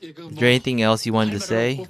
Is there anything else you wanted to say?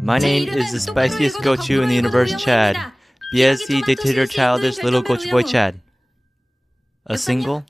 My name is the spiciest Gochu in the universe, Chad. BSC dictator childish little Gochu boy Chad. A single?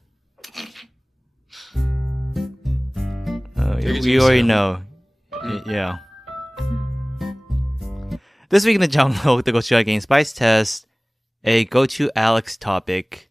Oh, we already know. Yeah. This week in the jungle, the Gochu Game Spice Test, a Gochu Alex topic.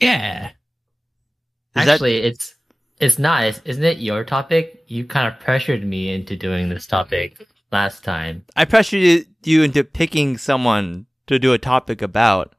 Yeah. Is that- Actually, it's it's nice, isn't it? Your topic. You kind of pressured me into doing this topic last time. I pressured you into picking someone to do a topic about,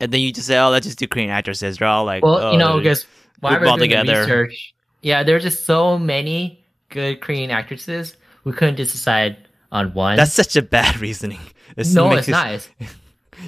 and then you just say, "Oh, let's just do Korean actresses." They're all like, Well, oh, you know, oh, because while group all together. research, yeah, there's just so many good Korean actresses. We couldn't just decide on one. that's such a bad reasoning. It's no, it's it- nice.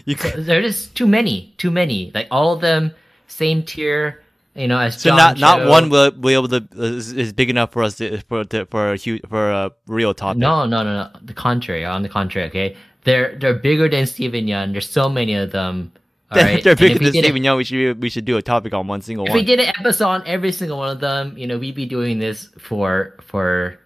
You could, There's just too many, too many. Like all of them, same tier. You know, as so John not not one will be able to is, is big enough for us to, for to, for a huge for a real topic. No, no, no, no. The contrary. On the contrary, okay. They're they're bigger than Steven Yeun. There's so many of them. All they're, right. they're And if bigger we than did Steven Yeun. We should we should do a topic on one single If one. we did an episode on every single one of them, you know, we'd be doing this for for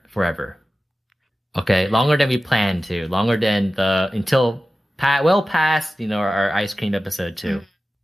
forever. Okay, longer than we planned to, longer than the until pa- well past you know our, our ice cream episode too.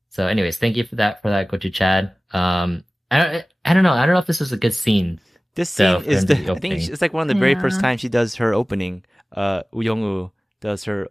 So, anyways, thank you for that for that, Gochu Chad. Um, I don't I don't know I don't know if this was a good scene. This So, scene is the the I think it's like one of the very first times she does her opening. Uh, Woo Young-woo does her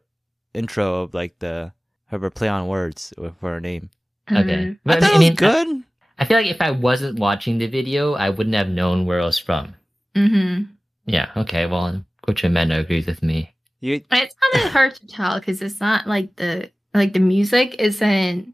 intro of like the her play on words for her name. Okay, Mm-hmm. I But thought I it mean, was good. I feel like if I wasn't watching the video, I wouldn't have known where it was from. Mm-hmm. Yeah. Okay. Well, Coach Amanda agrees with me. You, It's kind of hard to tell because it's not like the like the music isn't.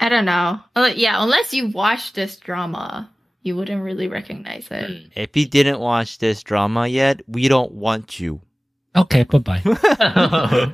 I don't know. Uh, yeah, unless you watch this drama, you wouldn't really recognize it. if you didn't watch this drama yet, we don't want you. Okay, bye bye.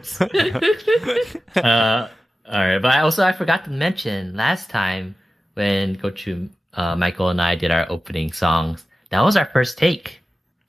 Uh, all right, but I also I forgot to mention last time when Gochu, uh, Michael and I did our opening songs. That was our first take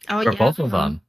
Oh for both of them.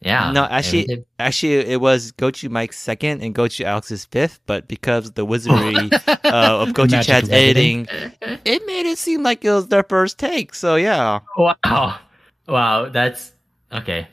Yeah. No, actually- did- Actually, it was Gochu Mike's second and Gochu Alex's fifth, but because of the wizardry uh, of Gochu magic Chad's editing. editing, it made it seem like it was their first take. So yeah. wow, wow, that's okay.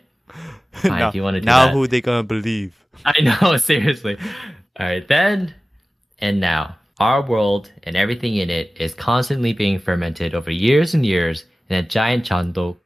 Fine, now, if you want to do now that. who they gonna believe? I know, seriously. All right, then and now, our world and everything in it is constantly being fermented over years and years in a giant jangdok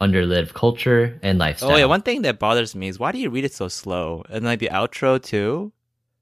under lid of culture and lifestyle. Oh yeah, one thing that bothers me is why do you read it so slow? And like the outro too.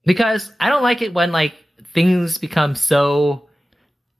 because I don't like it when like things become so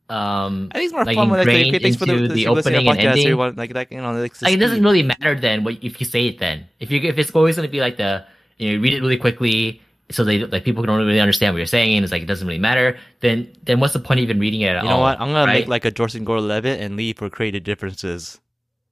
um I think it's more Like fun when like, they ingrained create things for the, the, opening and ending. everyone, like like you know like, like it doesn't really matter then what if you say it then if you if it's always going to be like the you know you read it really quickly so they like people don't really understand what you're saying and it's like it doesn't really matter then then what's the point of even reading it at You all know what? I'm gonna make like a Dorson Gore Levitt and leave for creative differences.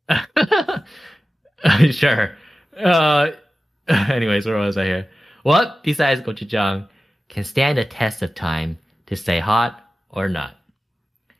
sure. Uh, anyways, where was I here? What besides gochujang can stand the test of time to stay hot or not?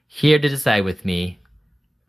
Here to decide with me,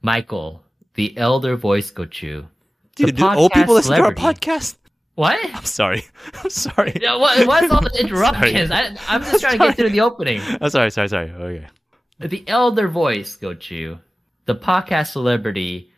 Michael, the elder voice gochu. the Dude, do old people podcast listen to our celebrity. podcast? What? I'm sorry. I'm sorry. Yeah, what, what's all the interruptions? I, I'm just trying to get through the opening. I'm sorry. Sorry. Sorry. Okay. The elder voice, Gochu, the podcast celebrity,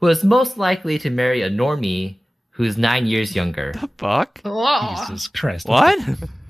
who is most likely to marry a normie who's nine years younger. The fuck? Whoa. Jesus Christ. What?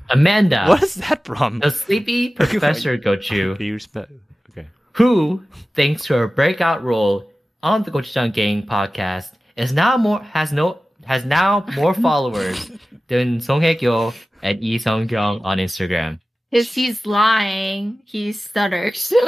Amanda, what is that from? the sleepy professor Gochu, Okay, you respect. Okay. Who, thanks to her breakout role on the Gochujang Gang podcast, is now more has no has now more followers than Song Hye Kyo and Lee Sung Kyung on Instagram. If he's lying, he stutters.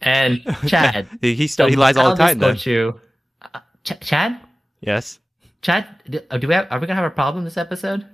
And Chad, he he, st- he lies all the time. Then Gochu, uh, Ch- Chad, yes. Chad, do, uh, do we have, are we gonna have a problem this episode?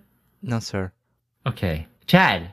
No, sir. Okay, Chad,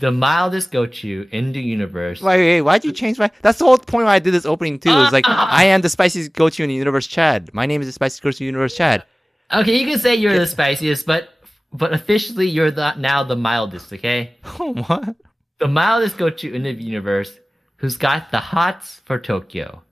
the mildest Gochu in the universe. Wait, wait, why'd you change my? That's the whole point why I did this opening too. Is like I am the spiciest Gochu in the universe, Chad. My name is the spiciest Gochu in the universe, Chad. Okay, you can say you're the spiciest, but but officially you're the, now the mildest. Okay, what? the mildest Gochu in the universe, who's got the hots for Tokyo,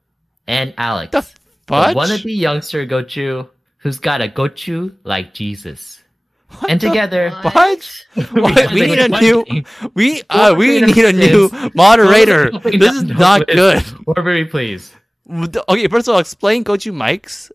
and Alex, The the fudge? wannabe youngster Gochu, who's got a Gochu like Jesus. And together, What? What? we need a new. We uh, we need a new moderator. This is not good. with- We're very pleased. Okay, first of all, explain Gochu Mike's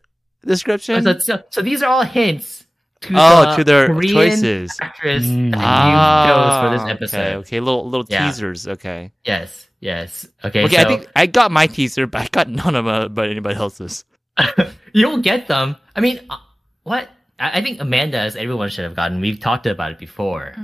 description. So, so, so these are all hints to Oh, the to their Korean choices. actress Mm. that you chose for this Ah, episode. Okay, okay, little little Yeah. teasers. Okay. Yes, yes. Okay, Okay, so I think I got my teaser, but I got none of uh, but anybody else's. you'll get them. I mean, uh, what? I, I think Amanda, as everyone should have gotten. We've talked about it before.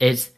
It's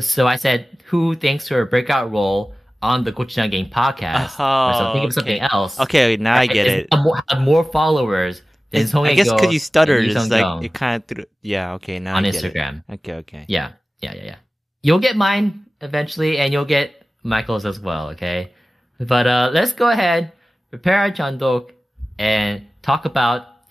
so I said, who thanks to her breakout role on the Gochujang Gang podcast, or so think Oh, of something okay. else. Okay, now I get is- it. Have more, have more followers than It's- Song I guess because you stuttered, it's like it kind of threw. Yeah. Okay. Now on I get it. Instagram. Okay. Okay. Yeah, yeah, yeah, yeah. You'll get mine eventually, and you'll get Michael's as well. Okay, but uh, let's go ahead, prepare our jangdok, and talk about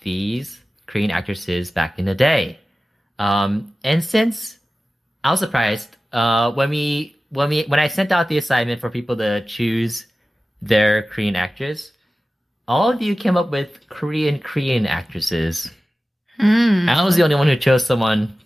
these Korean actresses back in the day. Um, and since I was surprised uh, when we when we when I sent out the assignment for people to choose their Korean actress, all of you came up with Korean Korean actresses. Hmm. I was the only one who chose someone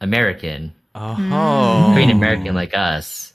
American. Oh. Korean American like us.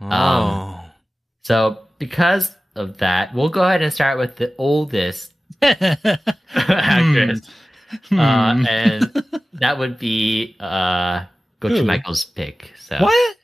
Oh. Um, So because of that, we'll go ahead and start with the oldest actress, uh, Hmm. and that would be uh, Gochu Who? Michael's pick. So what?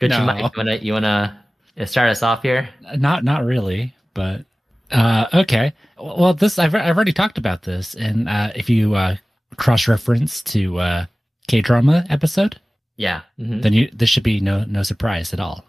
Gochu No. Mike, you wanna you wanna start us off here? Not not really, but uh, okay. Well, this I've I've already talked about this, and uh, if you uh, cross reference to uh, K drama episode, Yeah. mhm. then you this should be no no surprise at all.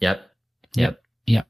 Yep. Yep. Yep.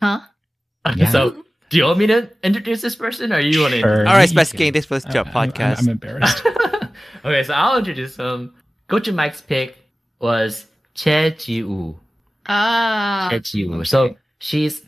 Huh? Yeah. So, do you want me to introduce this person, or you want to? Sure. All right, You Spice can- Gang. This was your I- I'm- podcast. I'm, embarrassed. okay, so I'll introduce him. Gochu Mike's pick was Choi Ji-woo. Ah. Choi Ji-woo. So she's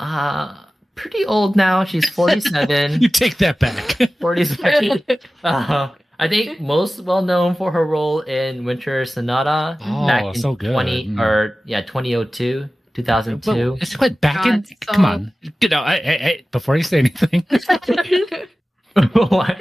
uh pretty old now. She's 47. you take that back. 47. Uh, I think most well known for her role in Winter Sonata Oh, back in so good. 20 Mm. or yeah 2002 2002. Well, it's quite back in. So- Come on, you know, I, I, I, before you say anything. What?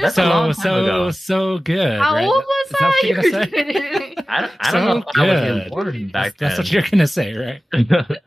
That's so long time so ago. so good. How right? old was Is that what you're say? I? I don't, I don't know if I was even born back That's, that's what you're gonna say, right?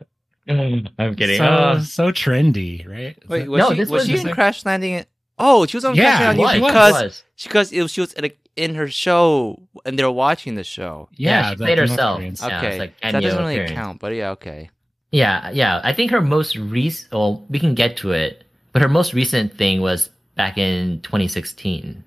I'm kidding. So Uh, so trendy, right? Wait, was No, she this was was she in a- Crash Landing? Oh, she was on Yeah, Crash Landing was, because was. because it was, she was in, a, in her show and they're watching the show. Yeah, she played herself. North Yeah, Okay, like so that doesn't really appearance. count, but yeah, okay. Yeah, yeah. I think her most recent. Well, we can get to it, but her most recent thing was back in 2016.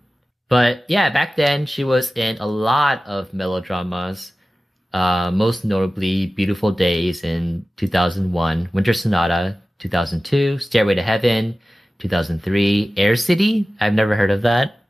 But yeah, back then she was in a lot of melodramas. Uh, most notably, Beautiful Days in 2001, Winter Sonata 2002, Stairway to Heaven 2003, Air City. I've never heard of that.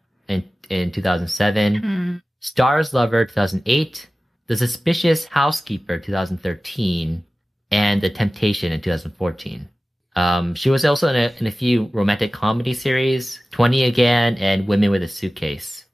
In in 2007, Hmm. Stars Lover 2008, The Suspicious Housekeeper 2013, and The Temptation in 2014. Um, she was also in a, in a few romantic comedy series, 20 Again and Women with a Suitcase.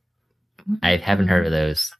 I haven't heard of those.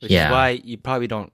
Which Yeah. is why you probably don't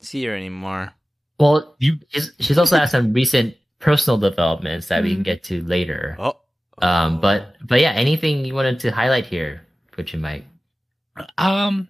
see her anymore. Well, You she's, she's also had some recent personal developments that we can Mhm. get to later. Oh. Um, but but yeah, anything you wanted to highlight here, Butch you Mike? Um,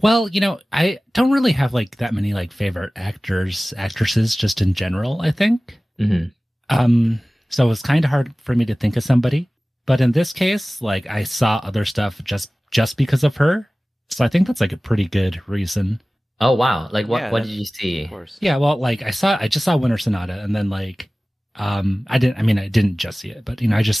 well, you know, I don't really have like that many like favorite actors, actresses, just in general. I think. hmm Um, so it's kind of hard for me to think of somebody. But in this case, like I saw other stuff just just because of her. So I think that's like a pretty good reason. Oh wow! Like what? Yeah, what did you see? Of course. Yeah, well, like I saw, I just saw Winter Sonata, and then like, um, I didn't. I mean, I didn't just see it, but you know, I just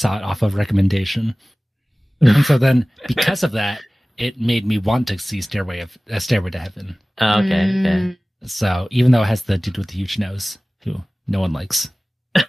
saw it off of recommendation, and so then because of that, it made me want to see Stairway of uh, Stairway to Heaven. Oh, okay. Okay. Mm. So even though it has the dude with the huge nose, who no one likes.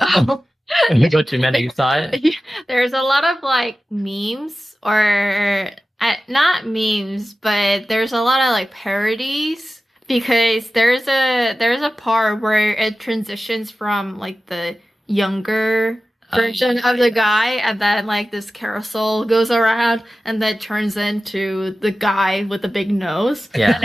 Oh. You Gochu Amanda, you saw it? There's a lot of like memes or uh, not memes, but there's a lot of like parodies because there's a there's a part where it transitions from like the younger Oh, version of the guy and then like this carousel goes around and then turns into the guy with the big nose Yeah. and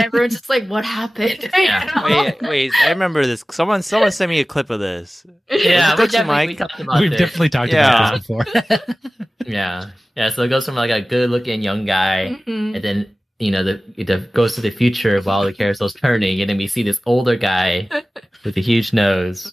everyone's just like what happened Yeah. Wait, wait, I remember this. Someone, someone sent me a clip of this. Yeah, we Dutchie definitely Mike? we talked about We've this. definitely talked Yeah. about this before. Yeah, yeah. So it goes from like a good-looking young guy, Mhm. and then you know the it goes to the future while the carousel's turning, and then we see this older guy with a huge nose.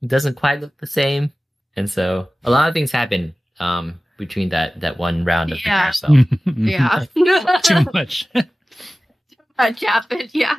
It doesn't quite look the same, and so a lot of things happen um between that that one round of Yeah. the carousel. yeah Too much. Too much happened yeah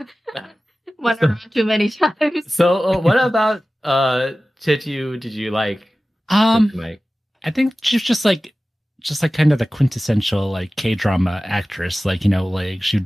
went around too many times So uh, what about uh did you did you like Um, Mike? I think she's just like, just like kind of the quintessential like K drama actress. Like you know, like she'd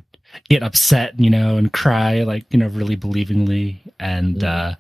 get upset, you know, and cry, like you know, really believingly. And Mhm. uh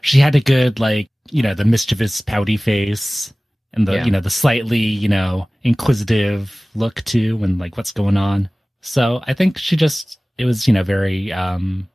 she had a good like you know the mischievous pouty face and the Yeah. you know the slightly you know inquisitive look too, and like what's going on. So I think she just it was you know very um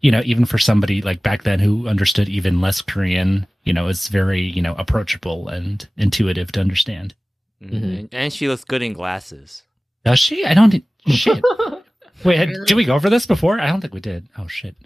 you know even for somebody like back then who understood even less Korean, you know, it's very you know approachable and intuitive to understand. Mhm. And, and she looks good in glasses. Does she? I don't. Shit. Wait, had- Really? did we go over this before? I don't think we did. Oh shit.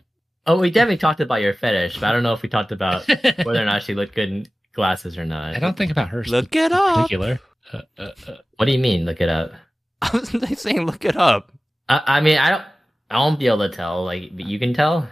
Oh, we definitely talked about your fetish, but I don't know if we talked about whether or not she looked good in glasses or not. I don't think about her. Look it in up. particular. Uh, uh, uh, What do you mean? Look it up. I was like saying, look it up. I, I mean, I don't. I won't be able to tell. Like but you can tell.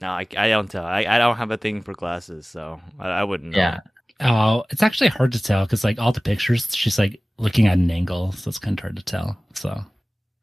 No, I, I don't tell. I, I don't have a thing for glasses, so I, I wouldn't know. Yeah. oh, it's actually hard to tell because like all the pictures, she's like looking at an angle, so it's kind of hard to tell. So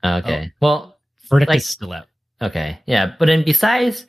Okay. Well. verdict Like- is still out. Okay. Yeah. But then besides,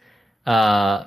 uh,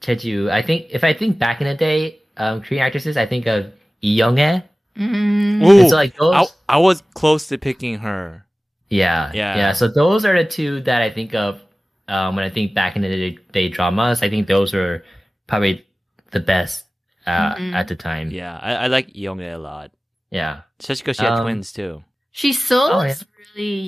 Jeju, I think if I think back in the day, um, Korean actresses, I think of Lee Young-ae. Mm. Ooh, so like those. I, I was close to picking her. Yeah, Yeah. yeah. So those are the two that I think of um, when I think back in the day, day dramas. I think those were probably the best uh, Mhm. at the time. Yeah, I, I like Young a lot. yeah. Especially because she had Um, twins too. She still Oh, looks really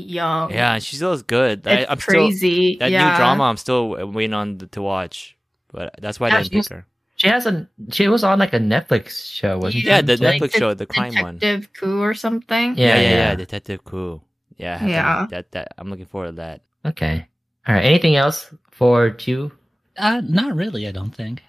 young. Yeah, she still looks good. I, It's I'm still crazy. that yeah. new drama. I'm still waiting on the, to watch, but that's why I Yeah, didn't pick her. She has a. She was on like a Netflix show, wasn't Yeah, she? Yeah, the Like- Netflix show, the crime one. Detective Coup or something. Yeah, yeah, yeah, yeah. Detective Cool. Yeah, I have to- Yeah. That that I'm looking forward to that. Okay. All right. Anything else for you? Uh, not really. I don't think.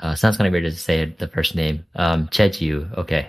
Uh, sounds kind of weird to say the first name. Um, Cheju. Okay.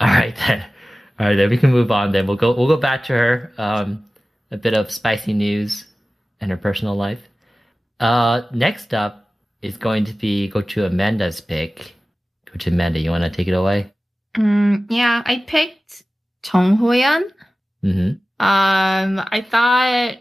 All right then. All right then. We can move on. Then we'll go. We'll go back to her. Um, a bit of spicy news and her personal life. Uh, next up is going to be Gochu Amanda's pick. Gochu Amanda. You want to take it away? Mm, yeah, I picked Jung Ho-yeon. Mm-hmm. Um, I thought,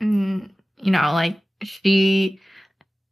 mm, you know, like she,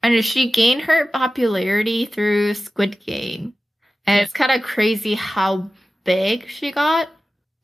and she gained her popularity through Squid Game, and it's kind of crazy how big she got.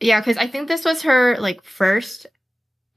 Yeah, because I think this was her like first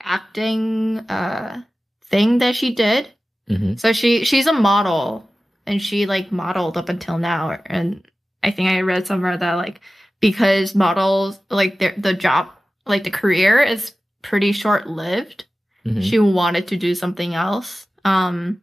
acting uh thing that she did. Mm-hmm. So she she's a model and she like modeled up until now and I think I read somewhere that like because models like their the job like the career is pretty short lived. Mm-hmm. She wanted to do something else. Um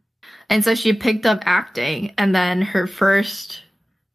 and so she picked up acting and then her first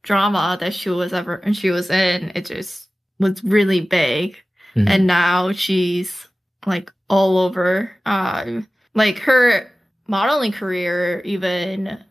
drama that she was ever and she was in it just was really big Mhm. and now she's like all over um like her modeling career even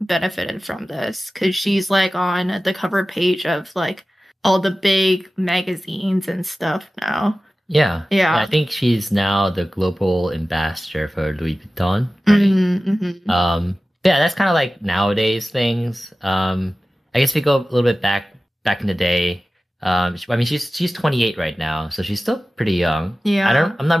benefited from this because she's like on the cover page of like all the big magazines and stuff now yeah. Yeah. I think she's now the global ambassador for Louis Vuitton. mm-hmm. Um, yeah, that's kind of like nowadays things. Um, I guess we go a little bit back back in the day. Um, I mean, she's she's 28 right now, so she's still pretty young. Yeah. I don't. I'm not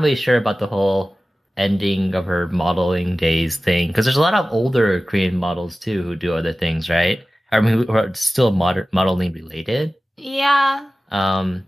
really sure about the whole ending of her modeling days thing because there's a lot of older Korean models too who do other things, right? I mean, who are still mod- modeling related. yeah Um,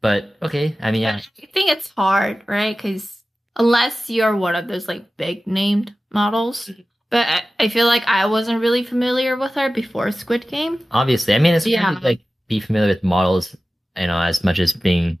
but okay, I mean, yeah, i think it's hard right because unless you're one of those like big named models But I, I feel like I wasn't really familiar with her before Squid Game. Obviously, I mean, it's Yeah. yeah. like be familiar with models, you know, as much as being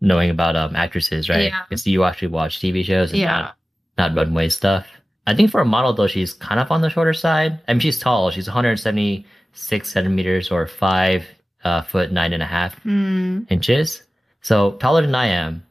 knowing about um actresses, right? Yeah. Because you actually watch TV shows and Yeah. not not runway stuff. I think for a model though, she's kind of on the shorter side. I mean, she's tall. She's 176 centimeters or five uh, foot nine and a half Hmm. inches. So taller than I am,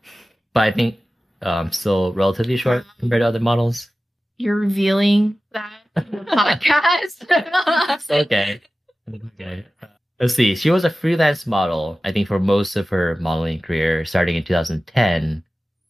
but I think um still relatively short compared to other models. You're revealing that in the podcast. okay. Okay. Let's see. She was a freelance model, I think, for most of her modeling career, starting in 2010.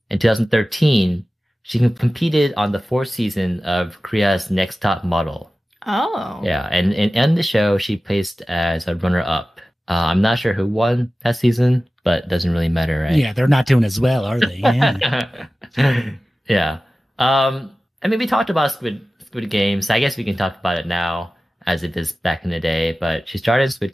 In 2013, she competed on the fourth season of Korea's Next Top Model. oh. Yeah, and and in the show, she placed as a runner-up. Uh, I'm not sure who won that season, but it doesn't really matter, right? Yeah, they're not doing as well, are they? Yeah. yeah. Um, I mean, we talked about Squid Squid Games. I guess we can talk about it now, as it is back in the day. But she started Squid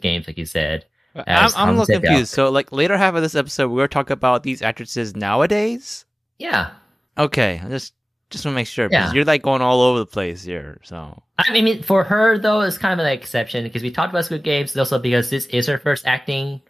Games, like you said. Uh, I'm, I'm a little confused. So, like later half of this episode, we're talking about these actresses nowadays. Yeah. Okay, I just just want to make sure because Yeah. you're like going all over the place here. So I mean, for her though, it's kind of an exception because we talked about Squid Games, also because this is her first acting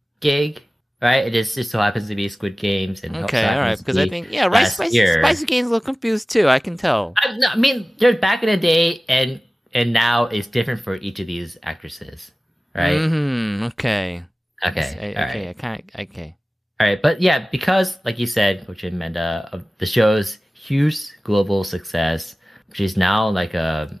gig, right? It is just so happens to be Squid Games, and okay, all right. Because I think yeah, right. Spicy. Spicy Game's a little confused too. I can tell. I, I mean, there's back in the day, and and now it's different for each of these actresses, right? hmm Okay. Okay, I, okay. right. I kind of okay. All right, but yeah, because like you said, Coach Amanda, of the show's huge global success, she's now like a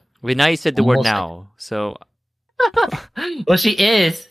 Wait, now you said the word Almost like- now. So well, she is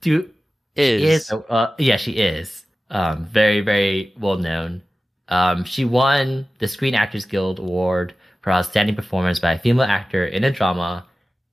Do is, is uh, yeah, she is um very very well known. Um, she won the Screen Actors Guild Award for outstanding performance by a female actor in a drama,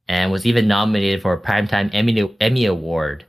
and was even nominated for a Primetime Emmy Emmy Award,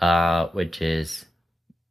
uh, which is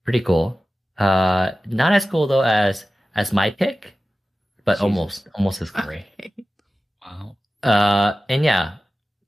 pretty cool. Uh, not as cool though as as my pick, but Jesus. almost almost as great. Wow. Uh, and yeah,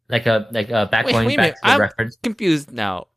like a like a back Wait, going wait back minute, to the I'm- reference. confused now.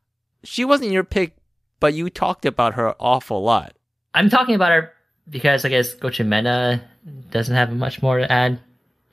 She wasn't your pick, but you talked about her awful lot. I'm talking about her because I guess Gochu Amanda doesn't have much more to add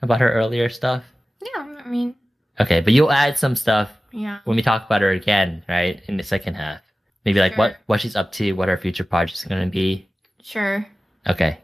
about her earlier stuff. Yeah, I mean, Okay, but you'll add some stuff yeah. when we talk about her again, right? In the second half. Maybe like what what she's up to, what her future projects are gonna be. Sure. Okay.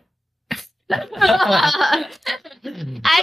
I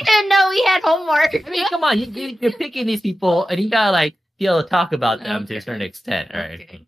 didn't know we had homework. I mean, come on, you, you, you're picking these people, and you gotta like be able to talk about them to a certain extent, right? Okay.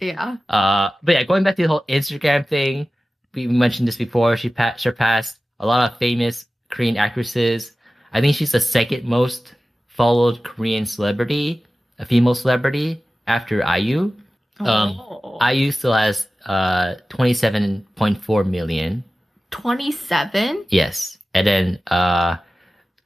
Yeah. Uh, but yeah, going back to the whole Instagram thing, we mentioned this before. She pa- surpassed a lot of famous Korean actresses. I think she's the second most followed Korean celebrity, a female celebrity, after IU. Um, oh. IU still has uh 27.4 million. 27? Yes, and then uh,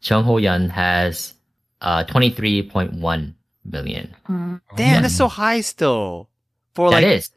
Jung Ho-yeon has uh 23.1 million. Mm. Damn, that's so high still for That like is.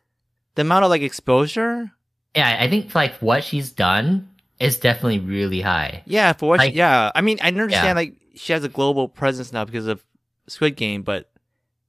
the amount of like exposure. Yeah, I think like what she's done is definitely really high. Yeah, for what? she- Like- yeah, I mean, I understand Yeah. like she has a global presence now because of Squid Game, but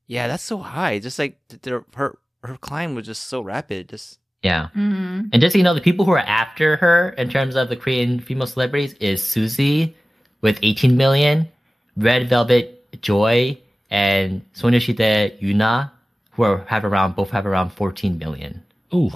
yeah, that's so high. Just like th- their- her her climb was just so rapid. Just Yeah. Mm. And just so you know, the people who are after her in terms of the Korean female celebrities is Suzy with 18 million, Red Velvet Joy, and Sonushita Yuna, who are, have around both have around 14 million. Ooh.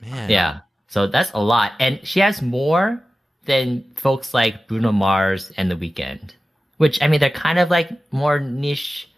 man, Yeah. So that's a lot. And she has more than folks like Bruno Mars and The Weeknd. Which I mean they're kind of like more niche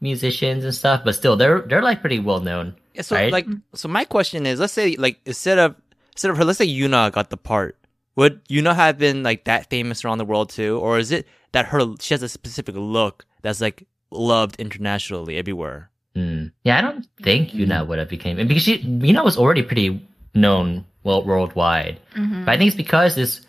musicians and stuff, but still they're they're like pretty well known. Yeah, so Right? like, so my question is, let's say like instead of instead of her, let's say Yuna got the part. Would Yuna have been like that famous around the world too, or is it that her she has a specific look that's like loved internationally everywhere? Mm. Yeah, I don't think Yuna would have became and because she Yuna was already pretty known well worldwide. Mhm. But I think it's because this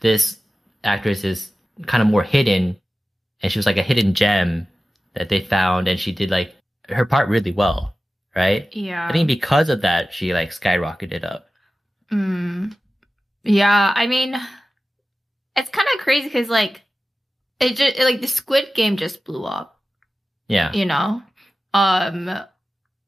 this actress is kind of more hidden, and she was like a hidden gem that they found, and she did like her part really well, right? Yeah. I think because of that, she like skyrocketed up. Mm. Yeah, I mean, it's kind of crazy because like it just like the Squid Game just blew up, Yeah, you know, um,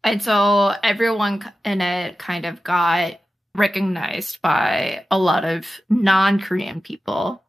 and so everyone in it kind of got recognized by a lot of non-Korean people,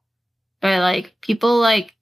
but like people like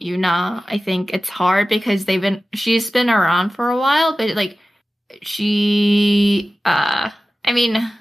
Yuna, I think it's hard because they've been she's been around for a while, but like she uh I mean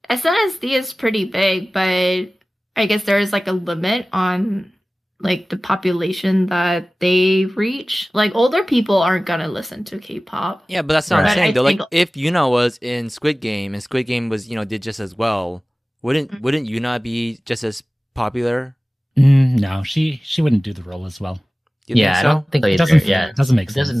SNSD is pretty big, but I guess there's like a limit on like the population that they reach. Like older people aren't gonna listen to K-pop. Yeah, but that's not what I'm saying I though. Like think- if Yuna was in Squid Game and Squid Game was, you know, did just as well, wouldn't Mhm. wouldn't Yuna be just as popular? Mm, no, she she wouldn't do the role as well. You yeah, think I don't think so It either. doesn't. yeah, It doesn't make it sense. doesn't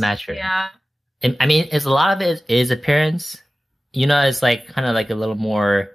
match her. Yeah. And, I mean, it's a lot of it is, is appearance. Yuna is like kind of like a little more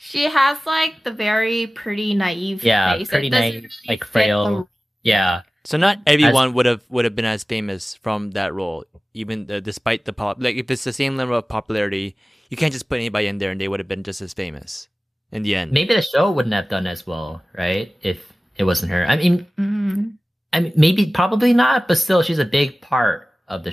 She has like the very pretty naive Yeah, face. It pretty naive, really like frail. the- yeah. So not everyone would have would have been as famous from that role, even uh, despite the pop. Like if it's the same level of popularity, you can't just put anybody in there and they would have been just as famous in the end. Maybe the show wouldn't have done as well, right? If it wasn't her. I mean, Mhm. I mean, maybe probably not, but still, she's a big part of the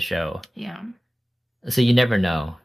show. Yeah. So you never know.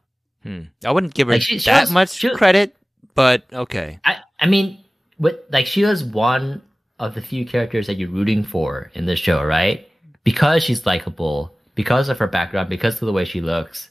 Hmm. I wouldn't give her Like, she- she that was- much she was- credit, but okay. I I mean, with like she was one of the few characters that you're rooting for in the show, right? Because she's likable, because of her background, because of the way she looks.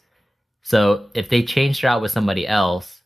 So if they changed her out with somebody else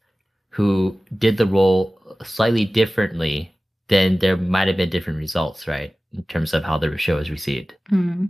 who did the role slightly differently, then there might have been different results, right? In terms of how the show is received. Mhm.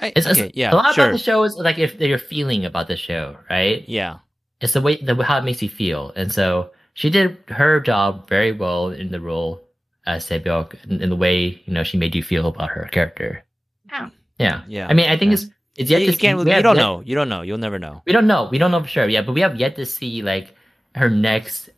I, It's, it's- okay, yeah, a lot sure. about the show is like if you're feeling about the show, right? Yeah. it's the way the how it makes you feel. And so she did her job very well in the role as Sae-byeok in, in the way you know she made you feel about her character. Yeah. Yeah. Yeah. I mean, I think Yeah. it's it's yet you, to you see- really, you have don't yet- know. You don't know. You'll never know. We don't know. We don't know for sure. Yeah, but we have yet to see like her next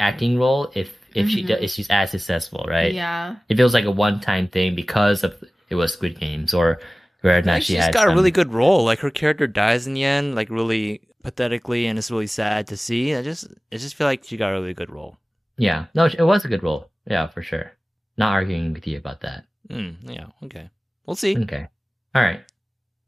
acting role if if she Mhm. does if she's as successful, right? Yeah. If it was like a one time thing because of it was Squid Games or where Like, not she has had got a really good role. Like her character dies in the end, like really pathetically, and it's really sad to see. I just, I just feel like she got a really good role. yeah. No, it was a good role. Yeah, for sure. Not arguing with you about that. Mm, yeah. Okay. We'll see. Okay. All right.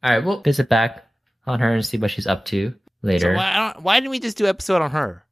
All right. We'll visit back on her and see what she's up to So later. why, don't, why didn't we just do episode on her?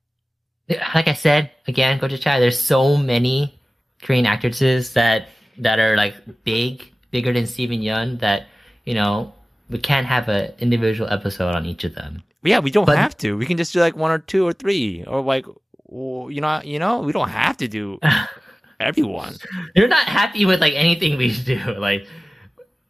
like I said, again, go to chat. There's so many Korean actresses that that are like big, bigger than Steven Yeun that you know we can't have an individual episode on each of them. Yeah, we don't But- have to. We can just do like one or two or three, or like, you know, you know, we don't have to do everyone. You're not happy with like anything we do. Like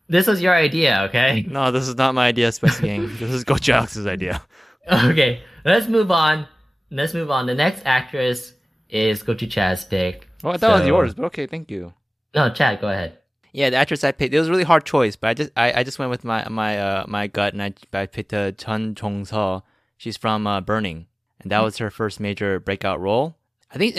this was your idea, okay? No, this is not my idea, Spicy Gang. This is Coach Alex's idea. Okay. Let's move on. Let's move on. The next actress is Gochu Chad's pick. Oh, I thought it was yours, but okay, thank you. No, Chad, go ahead. Yeah, the actress I picked. It was a really hard choice, but I just I, I just went with my my uh my gut, and I I picked uh, Jeon Jong-seo. She's from uh, Burning, and that was her first major breakout role. I think it's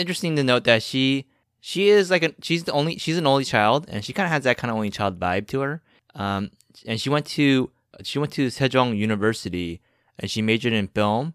interesting to note that she she is like a she's the only she's an only child, and she kind of has that kind of only child vibe to her. Um, and she went to she went to Sejong University, and she majored in film,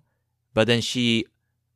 but then she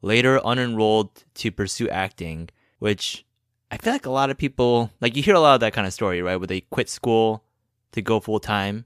later unenrolled to pursue acting, which I feel like a lot of people like you hear a lot of that kind of story, right? Where they quit school to go full time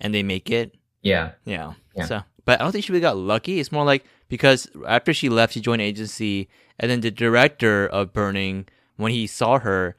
and they make it. Yeah. Yeah. Yeah. So, but I don't think she really got lucky. It's more like because after she left, she joined an agency, and then the director of Burning, when he saw her,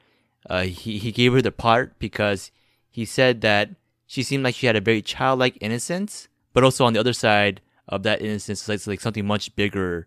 uh, he he gave her the part because he said that she seemed like she had a very childlike innocence, but also on the other side of that innocence, it's like something much bigger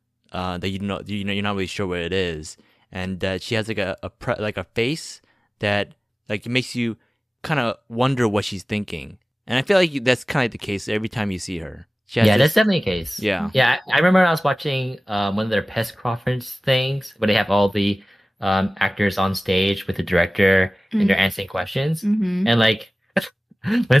uh, that you know you know you're not really sure what it is, and that she has like a, a pre- like a face that like it makes you kind of wonder what she's thinking, and I feel like that's kind of the case every time you see her. She has Yeah, this- that's definitely the case. Yeah. Yeah, I I remember when I was watching um, one of their press conference things where they have all the um, actors on stage with the director and they're answering questions. Mm-hmm. And like when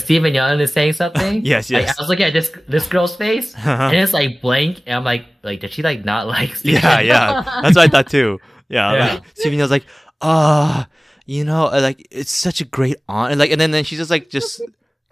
Steven Yeun is saying something, Yes, like, yes. I was looking at this this girl's face and it's like blank, and I'm like, like did she like not like? Steven yeah, Yeun? yeah. That's what I thought too. Yeah, Yeah. like Steven was like, ah, you know, uh, like it's such a great aunt, and like, and then, then she's just like, just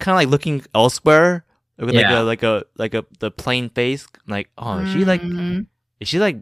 kind of like looking elsewhere with like Yeah. a like a like a the plain face. I'm like, oh, is she like, Mhm. is she like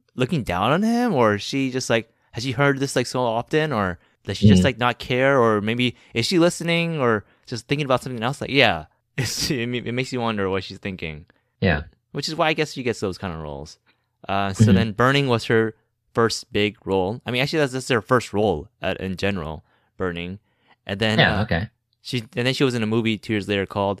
looking down on him, or is she just like, has she heard this like so often, or does she just Mm. like not care, or maybe is she listening, or just thinking about something else? Like, yeah, it's, it, it makes you wonder what she's thinking yeah, which is why I guess she gets those kind of roles. Uh, so Mhm. then Burning was her first big role. I mean, actually, that's, that's her first role at, in general, Burning. And then, yeah. uh, Okay. She and then she was in a movie two years later called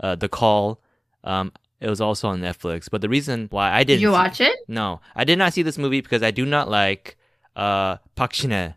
uh, The Call. Um, it was also on Netflix. But the reason why I didn't Did you see- watch it? No, I did not see this movie because I do not like uh, Park Shin-hye,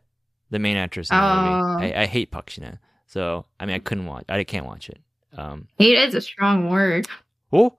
the main actress in the Oh. movie. I, I hate Park Shin-hye. So I mean, I couldn't watch. I can't watch it. Um, Hate is a strong word. oh,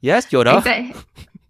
yes, Yoda. Except-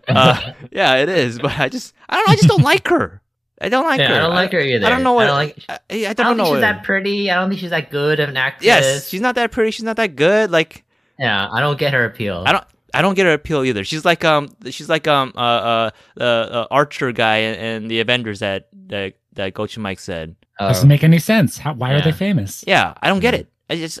uh, yeah, it is. But I just, I don't know. I just don't like her. I don't like yeah, her. I don't like her either. I don't know what. I don't like. I, I I don't, don't, know. think she's what- that pretty. I don't think she's that good of an actress. yes, she's not that pretty. She's not that good. Like yeah, I don't get her appeal. I don't. I don't get her appeal either. She's like um. She's like um. Uh. Uh. Uh. uh Archer guy in, in the Avengers that that that Gochu Mike said. Oh, Doesn't make any sense. How, why are they famous? Yeah, I don't Mm. get it. I just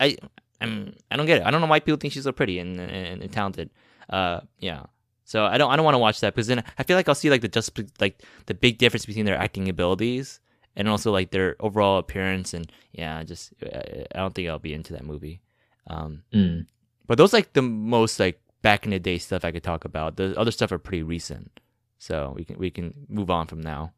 I I'm I don't get it. I don't know why people think she's so pretty and and, and talented. Uh, yeah. So I don't I don't want to watch that because then I feel like I'll see like the just like the big difference between their acting abilities and also like their overall appearance and yeah, I just I, I don't think I'll be into that movie. Um, mm. but those like the most like back in the day stuff I could talk about. The other stuff are pretty recent, so we can we can move on from now.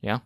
Yeah.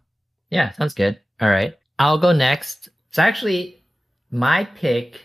Yeah, sounds good. All right. I'll go next. So actually, my pick,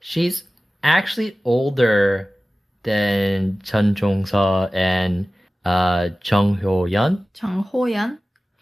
she's actually older than Jeon Jong-seo and uh, Jung Hyo-yeon. Jung Ho-yeon.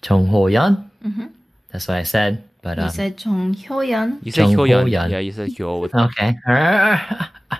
Jung Ho-yeon. Mm-hmm. That's what I said. But You um, said Jung Hyo-yeon. You said Jung Hyo-yeon. Ho-yeon. Yeah, you said Hyo with okay. All right. All right. All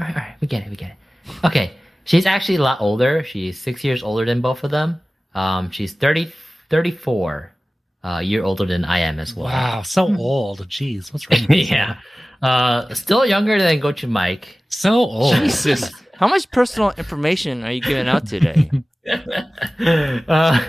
right. All right. We get it. We get it. Okay. She's actually a lot older. She's six years older than both of them. Um, she's 30, 34, uh, a year older than I am as well. Wow, so Hmm. old. Jeez, what's wrong? with you? yeah. Uh, still younger than Gochu Mike. So old. Jesus. How much personal information are you giving out today? uh,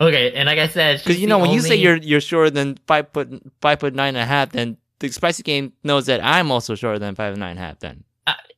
okay, and like I said, Because you know the when you say you're you're shorter than five foot five foot nine and a half, then the spicy game knows that I'm also shorter than five and nine and a half. Then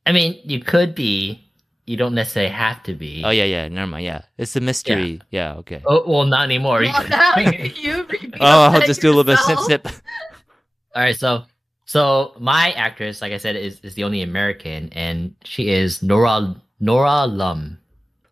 I mean, you could be. You don't necessarily have to be. oh yeah yeah never mind yeah it's a mystery yeah, okay Oh, well, not anymore. Well, now you oh I'll that just do a little bit of snip yourself. snip All right, so so my actress, like I said, is is the only American, and she is Nora Nora Lum,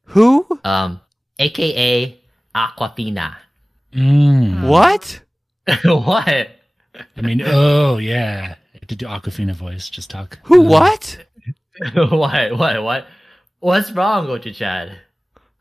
who um, aka Awkwafina. Mm. what what? I mean, oh yeah. To do Awkwafina voice, just talk. who what what? What? What? What's wrong, Gochu Chad?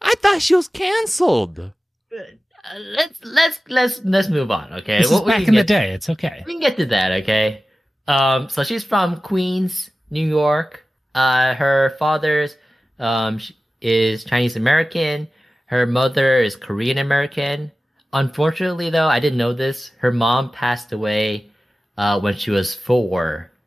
I thought she was canceled Uh, let's let's let's let's move on, okay? This We- is back can in the day. It's okay. We can get to that, okay? Um, so she's from Queens, New York. Uh, her father's um is Chinese American. Her mother is Korean American. Unfortunately, though, I didn't know this. Her mom passed away uh, when she was four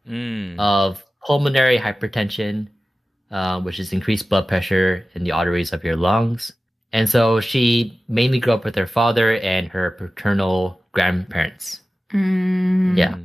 mm. of pulmonary hypertension, uh, which is increased blood pressure in the arteries of your lungs. And so she mainly grew up with her father and her paternal grandparents. Mm. Yeah.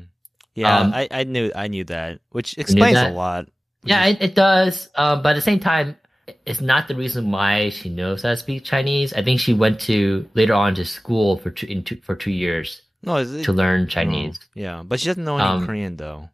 Yeah Um, I, I knew I knew that which explains a lot Yeah, it, it does. Um, but at the same time, it's not the reason why she knows how to speak Chinese. I think she went to later on to school for two, in two for two years no is it, to learn Chinese. Oh, yeah but she doesn't know any Um, Korean though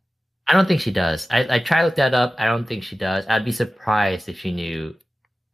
I don't think she does. I, I tried to look that up. I don't think she does. I'd be surprised if she knew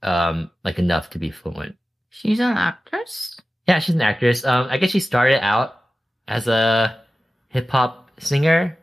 um like enough to be fluent. She's an actress. Yeah, she's an actress. Um, I guess she started out as a hip hop singer.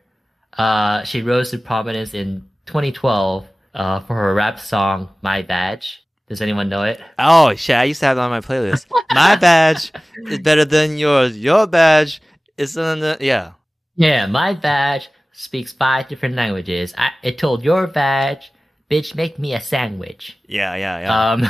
Uh, she rose to prominence in 2012 uh, for her rap song "My Badge." Does anyone know it? Oh shit! I used to have it on my playlist. my badge is better than yours. Your badge is on the yeah. Yeah, my badge speaks five different languages. I, it told your badge, bitch, make me a sandwich. Yeah, yeah, yeah. Um,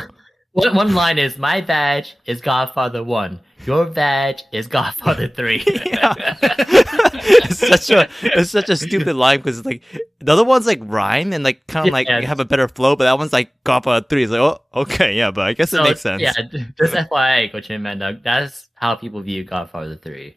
one, one line is, my badge is Godfather 1. Your badge is Godfather 3. yeah. it's such a it's such a stupid line because like the other ones like rhyme and like kind of like Yeah. have a better flow, but that one's like Godfather three. It's like oh okay yeah, but I guess it makes sense. Yeah, just FYI, Coach Amanda, that's how people view Godfather 3.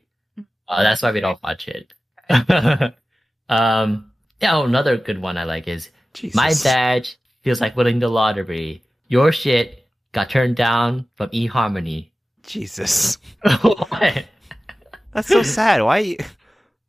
Uh, that's why we don't watch it. um, yeah, oh, another good one I like is Jesus. My badge feels like winning the lottery. Your shit got turned down from eHarmony. Jesus, What? that's so sad. Why? you-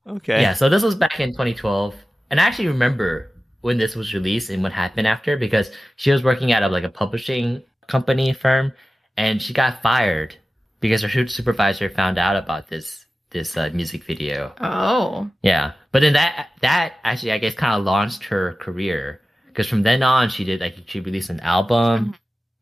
Okay. Yeah, so this was back in 2012, and I actually remember when this was released and what happened after because she was working at a, like a publishing company firm, and she got fired because her supervisor found out about this this uh, music video. Oh. Yeah, but then that that actually I guess kind of launched her career because from then on she did like she released an album,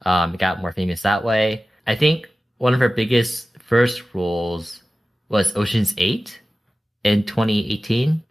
um, got more famous that way. I think one of her biggest first roles was Ocean's Eight in 2018,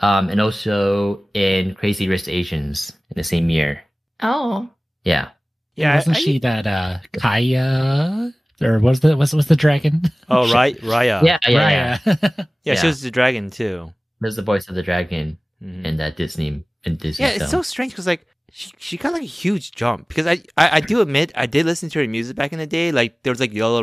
um, and also in Crazy Rich Asians in the same year. Oh. Yeah, Yeah, wasn't I- she that uh Kaya or was the was was the dragon? Oh, right, Raya. yeah, yeah, yeah. Raya. yeah, she was the dragon too. There's the voice of the dragon Mhm. in that Disney in Disney. Yeah, it's so strange because like she, she got like a huge jump because I, I I do admit I did listen to her music back in the day. Like there was like Yellow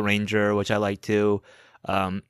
Ranger, which I like too. Um,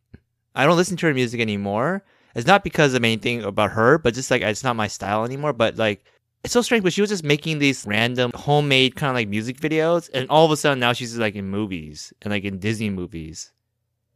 I don't listen to her music anymore. It's not because of anything about her, but just like it's not my style anymore. But like it's so strange. But she was just making these random homemade kind of like music videos, and all of a sudden now she's like in movies and like in Disney movies.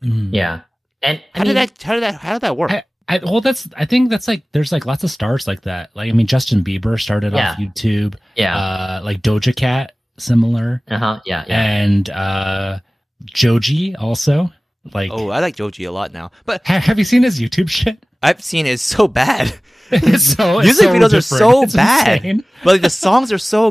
Mm. yeah. And I How mean, did that? How did that? How did that work? I- I, well, that's I think that's like there's like lots of stars like that. Like I mean, Justin Bieber started off YouTube. Yeah. Uh, like Doja Cat, similar, uh huh. Yeah. Yeah. and uh, Joji also. Like, oh, I like Joji a lot now, but ha- have you seen his YouTube shit? I've seen it's so bad. It's so it's Music so videos are so It's bad. insane. but like, the songs are so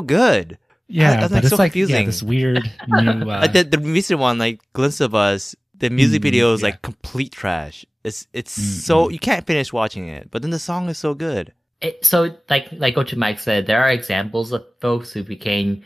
good. Yeah, that's, but like, it's so like confusing. yeah, this weird new. Uh, Like the the recent one, like glimpse of us, the music Mm, video is yeah. like complete trash. It's it's Mm, so you can't finish watching it, but then the song is so good. it, so like like Gochu Mike said, there are examples of folks who became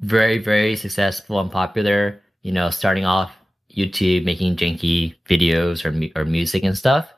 very very successful and popular. You know, starting off YouTube, making janky videos or mu- or music and stuff.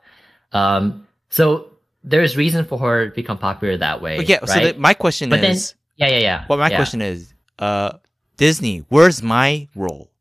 Um, so there's reason for her to become popular that way. But yeah, so the, my question But then- is, yeah, yeah, yeah. well, my yeah. question is, uh, Disney, where's my role?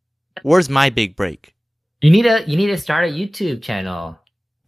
Where's my big break? You need a you need to start a YouTube channel.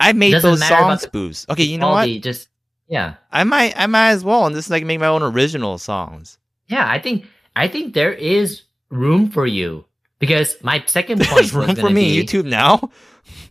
I made Doesn't those matter song spoofs. Okay, you know what? Quality, Just yeah. I might I might as well and just like make my own original songs. Yeah, I think I think there is room for you because my second point There's was room for me be, YouTube now.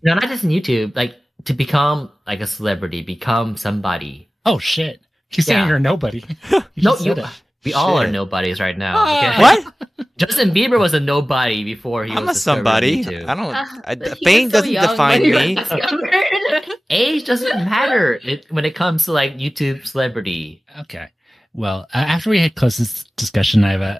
No, not just in YouTube. Like to become like a celebrity, become somebody. oh shit! He's saying you're nobody. You no, just you. it. We all are nobodies right now. Ah. okay? What? Justin Bieber was a nobody before he I'm a was discovered somebody. I don't. Uh, I, he was fame so doesn't define when he was me. Age doesn't matter it, when it comes to like YouTube celebrity. Okay. Well, uh, after we had closed this discussion, I have a,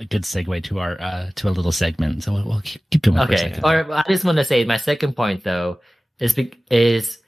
a good segue to our uh, to a little segment. So we'll, we'll keep, keep going for a Okay. second. Or I just want to say my second point though is be- is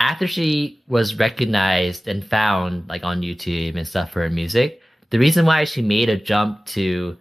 after she was recognized and found like on YouTube and stuff for her music, the reason why she made a jump to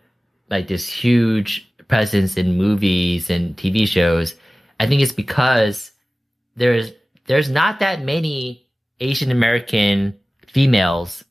like this huge presence in movies and TV shows, I think it's because there's there's not that many Asian American females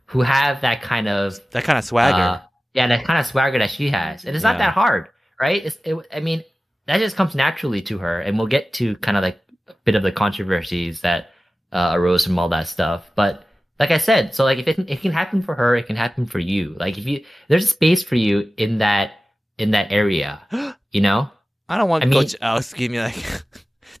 who have that kind of That kind of swagger. uh, yeah, that kind of swagger that she has, and it's not Yeah. that hard, right? It's, it, I mean, that just comes naturally to her, and we'll get to kind of like a bit of the controversies that uh, arose from all that stuff. But like I said, so like if it, it can happen for her, it can happen for you. Like if you there's a space for you in that in that area, you know. I don't want I mean- Gochu Alex to give me like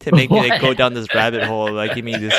to make me like go down this rabbit hole. Like give me this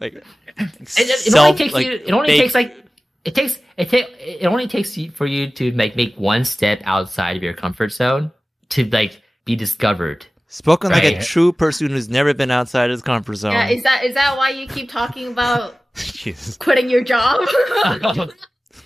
like It, it, it self, only takes like, you. It only fake- takes like it takes it take it only takes you for you to like make one step outside of your comfort zone to like be discovered. spoken like a true person who's never been outside his comfort zone. yeah, is that is that why you keep talking about Jesus. quitting your job? I-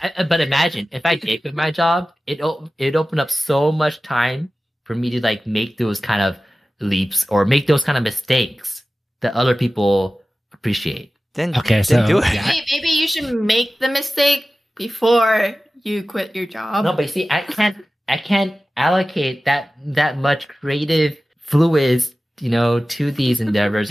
I- but imagine if I did quit my job, it it opened up so much time for me to like make those kind of leaps or make those kind of mistakes that other people appreciate. Then Okay, then so do it. yeah, maybe, maybe you should make the mistake before you quit your job. No, but you see, I can't I can't allocate that that much creative fluids, you know, to these endeavors.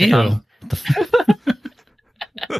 Ew. Um,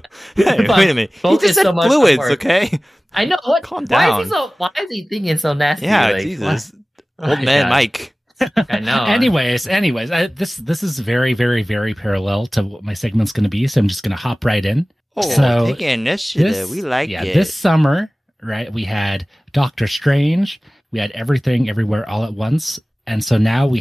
I'm- The f- Hey, Fun. wait a minute. He just said so fluids, okay? I know what. Calm Why down. is he so? Why is he thinking so nasty? Yeah, Like, Jesus. what? Old Oh man God. Mike. I know. anyways, anyways, I, this this is very, very, very parallel to what my segment's going to be. So I'm just going to hop right in. Oh, So, taking initiative. This, we like yeah, it. this summer, right? We had Doctor Strange. We had everything, everywhere, all at once, and so now we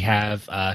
have uh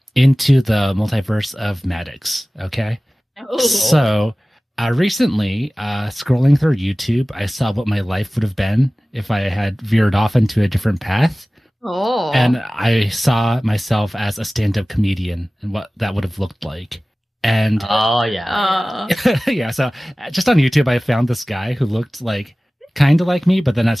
into the multiverse of Maddux. Okay. Oh. So, uh, recently, uh, scrolling through YouTube, I saw what my life would have been if I had veered off into a different path. Oh. and I saw myself as a stand-up comedian and what that would have looked like. And Oh yeah. yeah, so uh, just on YouTube, I found this guy who looked like kind of like me, but then at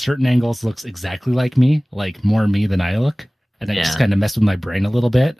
certain angles looks exactly like me, like more me than I look, and that just kind of messed with my brain a little bit.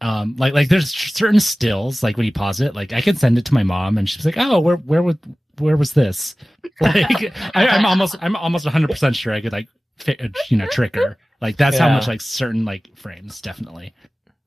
Um, like like there's certain stills, like when you pause it, like I can send it to my mom, and she's like, "Oh, where where would where was this?" Like I, I'm almost I'm almost 100 percent sure I could like fi- you know trick her. Like that's how much like certain like frames definitely.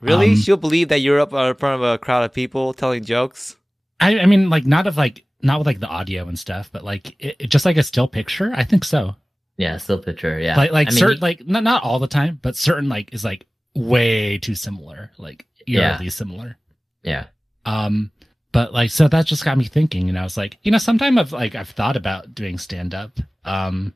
Really? Um, She'll believe that you're up uh, in front of a crowd of people telling jokes? I, I mean, like not of like not with like the audio and stuff, but like it, it- just like a still picture. I think so. Yeah, still picture. Yeah. Like like I mean, certain like not not all the time, but certain like is like way too similar, like Yeah. eerily similar. yeah. Um, but like so that just got me thinking. and I was like you know, sometime I've like I've thought about doing stand up. Um,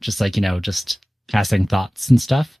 just like you know, just passing thoughts and stuff.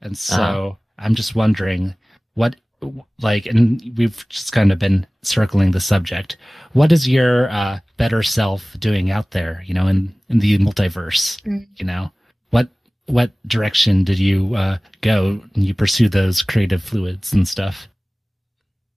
And so Uh-huh. I'm just wondering what like and we've just kind of been circling the subject what is your uh better self doing out there you know in in the multiverse Mm. you know what what direction did you uh go and you pursue those creative fluids and stuff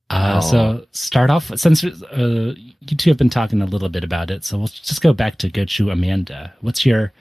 uh Oh. so start off since uh you two have been talking a little bit about it so we'll just go back to gochu amanda what's your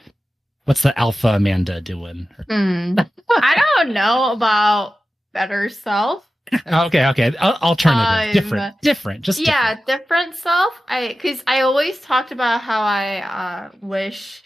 what's the alpha amanda doing hmm. I don't know about better self. Oh, okay okay alternative Um, different different just yeah, different self. I because I always talked about how I uh, wish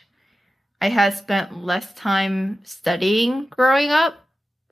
I had spent less time studying growing up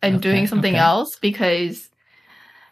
and Okay, doing something okay. else because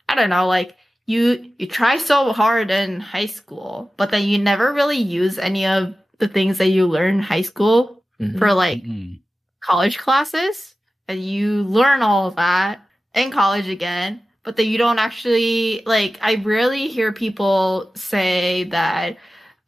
I don't know, like you you try so hard in high school, but then you never really use any of the things that you learn in high school Mhm. for like Mm. college classes and you learn all of that in college again but then you don't actually like i rarely hear people say that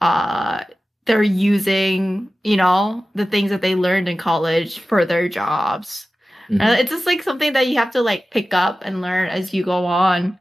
uh they're using you know the things that they learned in college for their jobs. Mhm. and it's just like something that you have to like pick up and learn as you go on.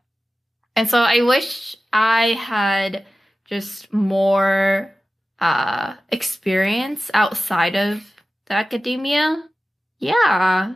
And so i wish i had just more uh experience outside of the academia. Yeah.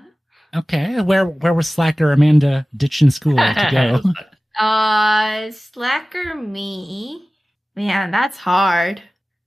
Okay, where where was Slacker Amanda ditching school to go? uh slacker me. Man that's hard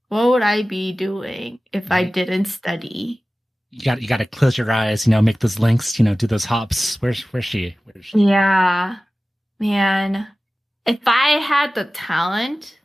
what would i be doing if i didn't study you got you got to close your eyes, you know, make those links, you know, do those hops. Where's where's she? Where's she? Yeah. Man, if I had the talent,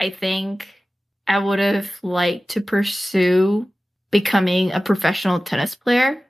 I think I would have liked to pursue becoming a professional tennis player.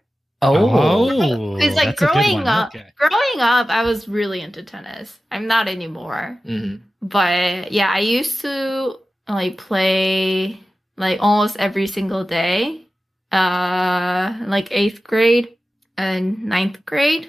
Oh. It's like that's a good growing up- Okay. Growing up, I was really into tennis. I'm not anymore. Mhm. But yeah, I used to like play like almost every single day. Uh like 8th grade and ninth grade.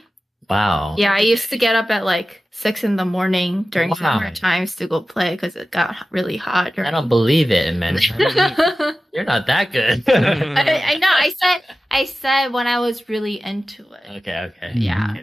Wow. Yeah, I used to get up at like six in the morning during Wow. summer times to go play because it got really hot. I don't believe it, man. I, You're not that good. I know. I said. I said when I was really into it. Okay, okay. Yeah.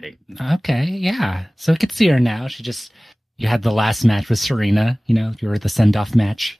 Okay, yeah. So I could see her now. She just you had the last match with Serena. You know, you were the send off match.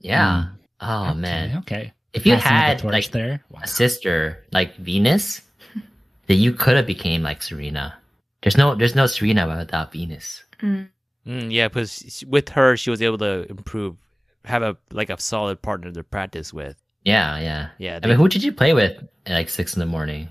Yeah. Mm. Oh Okay, man. Okay. If you Passing of the had like there, wow. a sister like Venus, then you could have became like Serena. There's no there's no Serena without Venus. Mm. Mm, yeah, because with her, she was able to improve, have a like a solid partner to practice with. Yeah, yeah. Yeah, I mean, who did you play with at like six in the morning?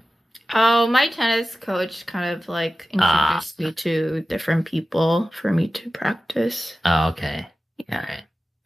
Oh, my tennis coach kind of like Ah. introduced me to different people for me to practice. Oh, okay. Yeah. right.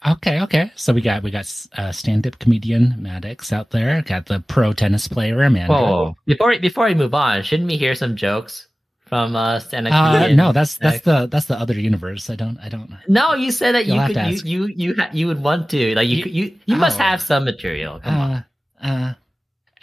Okay, okay. So we got we got uh, stand up comedian Maddux out there. Got the pro tennis player Amanda. Whoa. Before before we move on, shouldn't we hear some jokes from uh stand up Uh, no, that's that's the that's the other universe. I don't I don't. No, you said that You'll you could you you you, ha- you would want to like you You- could- you you must Oh. have some material. Come on. Uh, uh,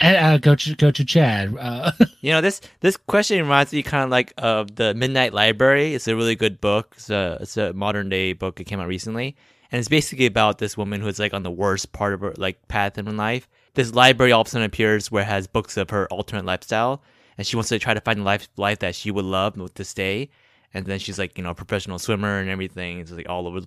uh, uh, go to go to Chad. Uh, You know this this question reminds me kind of like of the Midnight Library. It's a really good book. It's a it's a modern day book. It came out recently, and it's basically about this woman who's like on the worst part of her like path in her life. This library all of a sudden appears where it has books of her alternate lifestyle, and she wants to try to find a life life that she would love to stay. And then she's like you know a professional swimmer and everything. It's like all over the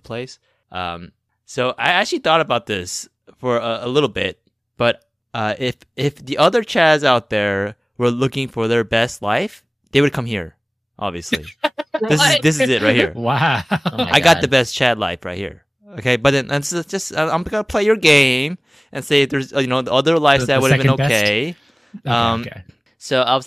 place. Um, so I actually thought about this for a, a little bit, but uh, if if the other Chaz out there were looking for their best life, they would come here. Obviously, this is this is it right here. Wow. Oh my I got the best Chad life right here. Okay, but then that's just, just uh, I'm gonna play your game and say there's you know the other lives The- that would have been okay. Okay, Um, okay. So I was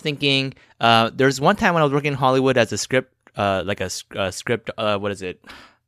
thinking, uh, there's one time when I was working in Hollywood as a script, uh, like a, uh script, uh, what is it,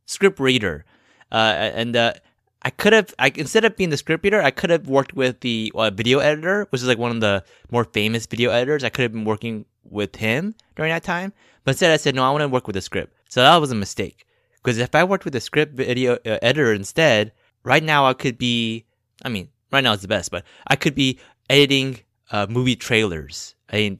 script reader, uh, and uh, I could have, I instead of being the script reader, I could have worked with the uh, video editor, which is like one of the more famous video editors. I could have been working with him during that time, but instead I said no, I want to work with the script. So that was a mistake because if I worked with a script video uh, editor instead, right now I could be, I mean, right now it's the best, but I could be editing uh, movie trailers. I think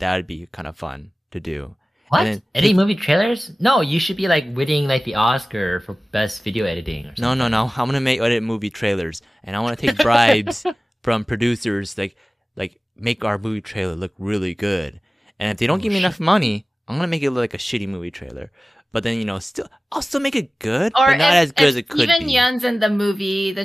that'd be kind of fun to do. What? Then- Editing movie trailers? No, you should be like winning like the Oscar for best video editing or something. No, no, no. I'm gonna make edit movie trailers, and I want to take bribes from producers, like like make our movie trailer look really good. And if they don't Oh, give me shit. enough money, I'm gonna make it look like a shitty movie trailer. But then you know, still I'll still make it good, Or but not if, as good if as it could Steven be. Yeun's in the movie, the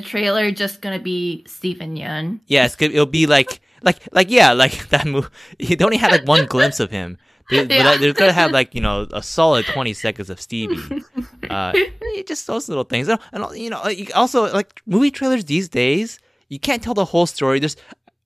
trailer just gonna be Steven Yeun. Yeah, it's good. It'll be like, like, like, yeah, like that movie. They only had like one glimpse of him. They, but Yeah. they're gonna have like you know a solid twenty seconds of Stevie. Uh, eh, just those little things, and and, you know, also like movie trailers these days, you can't tell the whole story. There's,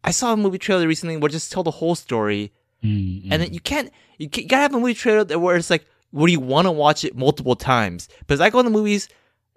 I saw a movie trailer recently where just tell the whole story, Mm, and then you can't, you, ca- you gotta have a movie trailer that where it's like, where you want to watch it multiple times. Because I go to the movies,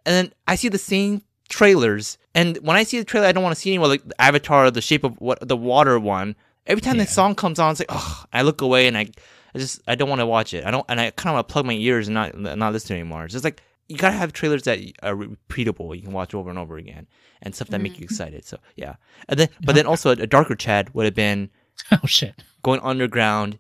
and then I see the same trailers, and when I see the trailer, I don't want to see anymore. Like Avatar, the Shape of what the Water one. Every time Yeah. the song comes on, it's like, oh, I look away and I, I just, I don't want to watch it. I don't, and I kind of want to plug my ears and not, not listen anymore. It's just like you gotta have trailers that are repeatable. You can watch over and over again, and stuff that make you mm-hmm. excited. So yeah, and then, but then also a darker Chad would have been oh shit. going underground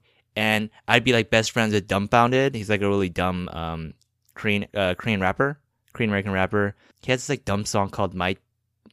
and I'd be like best friends with Dumbfoundead. He's like a really dumb um Korean uh Korean rapper, Korean American rapper. He has this like dumb song called My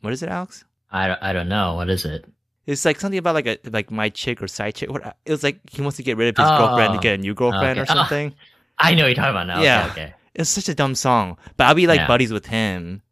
what is it, Alex? I, don't- I don't know. What is it? It's like something about like a like my chick or side chick. What it was like he wants to get rid of his Oh. girlfriend to get a new girlfriend Okay. or something. I know what you're talking about now. Yeah. Okay, okay. It's such a dumb song. But I'll be like Yeah. buddies with him.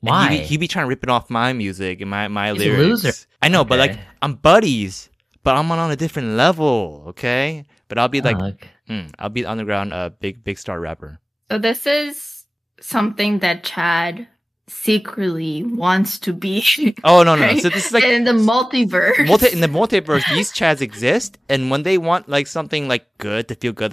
Why? He'd be, he'd be trying to rip it off my music and my, my He's a lyrics. loser. I know, but like I'm buddies. But I'm on a different level, okay? But I'll be like Oh. Mm, I'll be underground, uh, big big star rapper. So this is something that Chad secretly wants to be. Oh no no! right? So this is like in the multiverse. multi in the multiverse. These chads exist, and when they want like something like good to feel good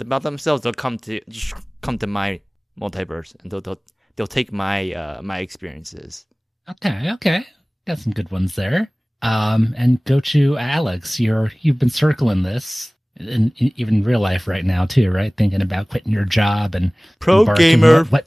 about themselves, they'll come to just come to my multiverse, and they'll they'll, they'll take my uh my experiences. Okay, okay. Got some good ones there. Um, and go to Alex. You're you've been circling this, in, in even real life right now too, right? Thinking about quitting your job and Pro gamer, What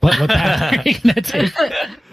what what path are you gonna take?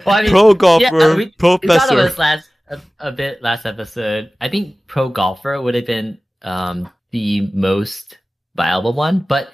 well, I mean, pro golfer, yeah, we, pro we thought of professor. this last a, a bit last episode. I think pro golfer would have been um, the most viable one, but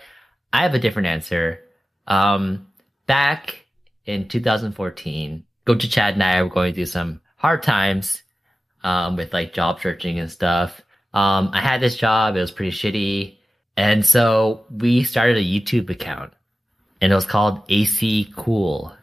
I have a different answer. Um, back in 2014, Gochu Chad and I were going through some hard times um, with like job searching and stuff. Um, I had this job; it was pretty shitty, and so we started a YouTube account, and it was called AC Cool.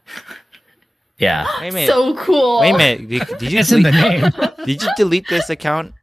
yeah. Wait a minute. so cool. Wait a minute. Did, did you It's in the delete, name. did you delete this account?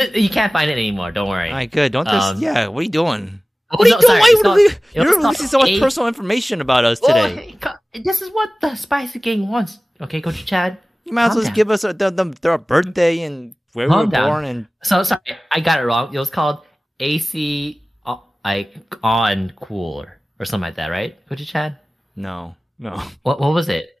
You can't find it anymore. Don't worry. All right, good. Don't just Um, yeah. What are you doing? Oh, What are you no, doing? sorry, Why it's would called- we- it You're called releasing so much A- personal information about us Well, today. this is what the Spicy Gang wants. Okay, Gochu Chad. You might as Calm well just give us a, the, the, their birthday and where we were down. born and So sorry, I got it wrong. It was called AC uh, like on cool or, or something like that, right, Gochu Chad? no, no, What what was it?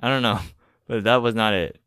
I don't know, but that was not it.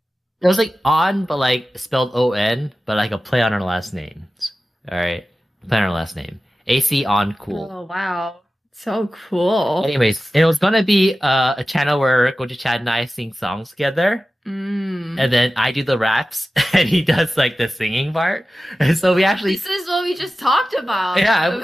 It was like on, but like spelled O N, but like a play on our last names. All right, play on our last name. AC on cool. Oh wow, so cool. Anyways, it was gonna be uh, a channel where Gochu Chad and I sing songs together. Mm. and then I do the raps and he does like the singing part. And so we actually This is what we just talked about. yeah,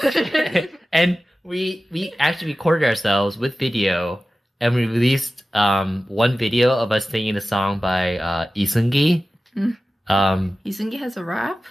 and we we actually recorded ourselves with video and we released um one video of us singing the song by uh Isungi. Mm. Um Isungi has a rap.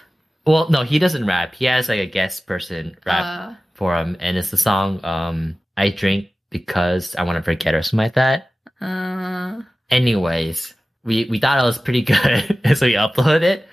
well no, he doesn't rap. He has like a guest person rap Uh, for him and it's the song um I drink because I want to forget or something like that. uh, Anyways, we we thought it was pretty good, so we uploaded it.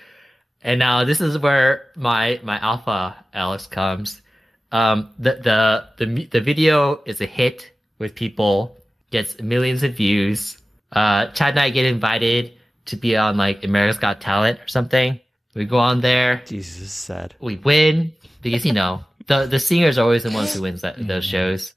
And now this is where my my alpha Alex comes. Um, the the the the video is a hit with people, gets millions of views. Uh, Chad and I get invited to be on like America's Got Talent or something. We go on there, Jesus, sad. we win because you know the the singers are always the ones who wins that those shows,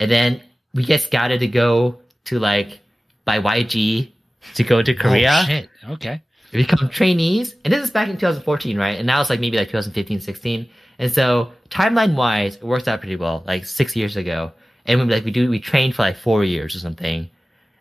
and then we get scouted to go to like by YG to go to oh, Korea Oh, shit. Okay. we become trainees and this is back in 2014 right and now it's like maybe like 2015 16 and so timeline wise it works out pretty well like six years ago and we like we do we trained for like four years or something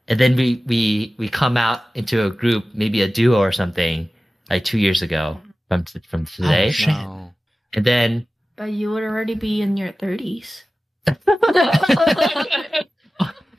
and then we we we come out into a group maybe a duo or something like two years ago from t- from oh, today Oh, shit. No. and then But you would already be in your 30s.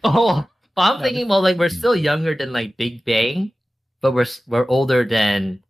oh well, i'm thinking well like we're still younger than like big bang but we're we're older than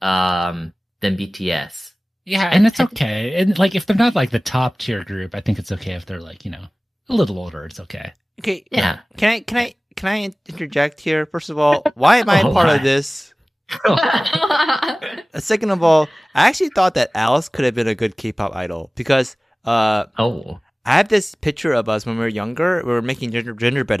um than bts Yeah, and it's okay. And like if they're not like the top tier group, I think it's okay if they're like, you know, a little older. It's okay. Okay. yeah Can I can I can I interject here? First of all, why am I Oh, part why? of this? Second of all, I actually thought that Alice could have been a good K-pop idol because uh, oh I have this picture of us when we were younger. We were making ginger, gingerbread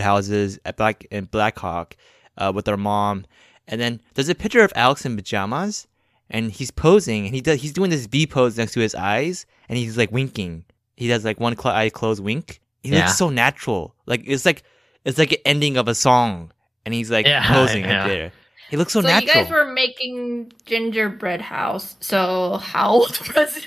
houses at Black in Blackhawk uh, with our mom, and then there's a picture of Alex in pajamas, and he's posing, and he does he's doing this V pose next to his eyes, and he's like winking. He does like one cl- eye closed wink. He Yeah. looks so natural, like it's like it's like an ending of a song, and he's like Yeah, posing yeah. right there. He looks so, So, natural. you guys were making gingerbread house. So how old was it?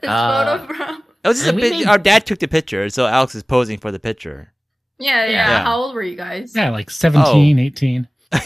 This Uh, photo from? It was just And we bit, made- our dad took the picture, so Alex is posing for the picture. Yeah, yeah, Yeah. How old were you guys? Yeah, like 17, 18.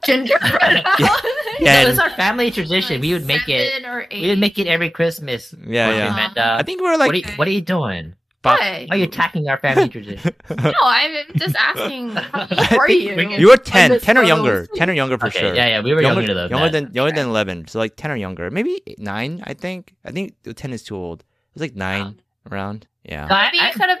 Gingerbread house. Yeah, so and- it's our family tradition. We would make it. Seven or eight. We would make it every Christmas. Yeah, Okay, yeah. Amanda. Uh, I think we were like what, are you, what are you doing? Bob- Why? Why are you attacking our family tradition? No, I'm just asking. How are you? You were On 10, this 10 or younger. 10 or younger for okay, sure. yeah, yeah, we were younger, than younger that. than younger than 11. So like 10 or younger. Maybe 9, I think. I think 10 is too old. It was like 9 around. Yeah. No, I- Maybe I- you could have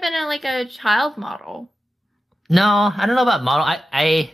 been a, like a child model. No, I don't know about model. I, I,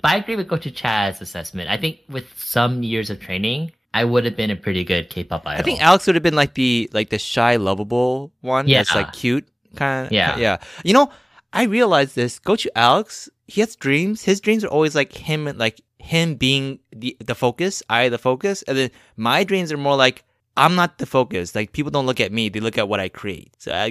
but I agree with Gochu Chad's assessment. I think with some years of training, I would have been a pretty good K-pop idol. I think Alex would have been like the like the shy lovable one Yeah. that's Yeah. like cute kind of Yeah. yeah. You know, I realized this. Go to Alex, he has dreams. His dreams are always like him like him being the the focus, I the focus. And then my dreams are more like I'm not the focus. Like people don't look at me, they look at what I create. So uh,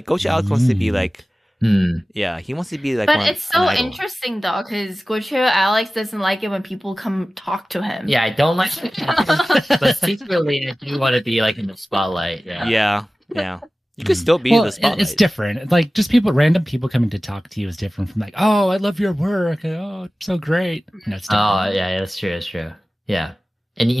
Gochu Alex wants to be Mm. like Hmm. yeah, he wants to be like but one- it's so interesting though, because Gochu Alex doesn't like it when people come talk to him. Yeah, I don't like, but secretly I do want to be like in the spotlight. Yeah. Yeah, yeah. You could Mm. still be well, the spotlight. It's different. Like just people, random people coming to talk to you is different from like, oh, I love your work. Oh, it's so great. You know, it's Oh, different. yeah, yeah, that's true. That's true. Yeah, and you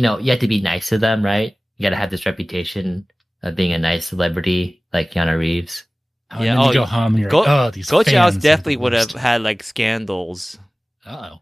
know, you have to be nice to them, right? You got to have this reputation of being a nice celebrity, like Keanu Reeves. Oh, and Yeah, then you oh, go home and you're Go- like, oh, these Coach fans definitely the would have had like scandals. Oh,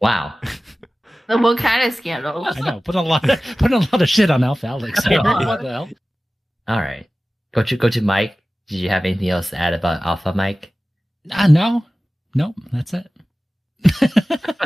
Wow. But what kind of scandals? I know. Put a lot, of, put a lot of shit on Alpha Alex. here. Yeah. what the hell? All right. Go to go to Mike. Did you have anything else to add about Alpha Mike? Ah, no, nope. That's it.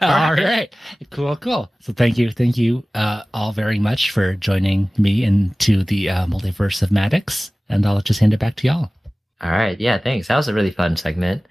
all right. Cool, cool. So thank you, thank you uh, all very much for joining me into the uh, multiverse of Maddux, and I'll just hand it back to y'all. All right. Yeah. Thanks. That was a really fun segment.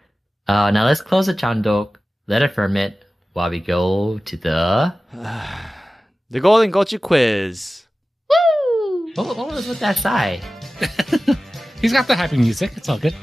Uh, now let's close the jangdok. Let affirm it while we go to the. the Golden Gochu quiz. Woo! What, what was with that sigh? He's got the happy music. It's all good.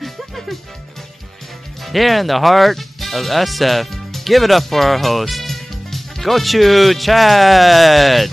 Here in the heart of SF, give it up for our host, Gochu Chad.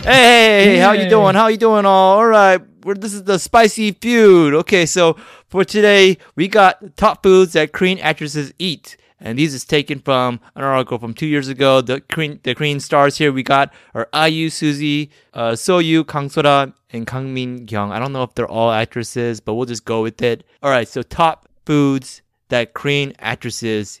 Hey, how you doing? How you doing? All all right. We're, this is the spicy feud. Okay, so for today we got top foods that Korean actresses eat, and these is taken from an article from two years ago. The Korean the Korean stars here we got are IU, Suzy, uh, Soyu, Kang Sora, and Kang Min Kyung. I don't know if they're all actresses, but we'll just go with it. All right, so top foods that Korean actresses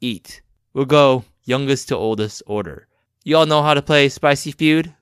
eat. We'll go youngest to oldest order. You all know how to play Spicy Feud?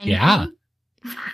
Yeah.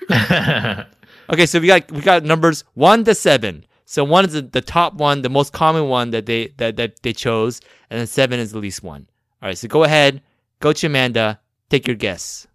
Okay, so we got we got numbers one to seven. So one is the, the top one, the most common one that they that, that they chose, and then seven is the least one. All right, so go ahead, go to Amanda, take your guess.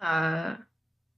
Uh,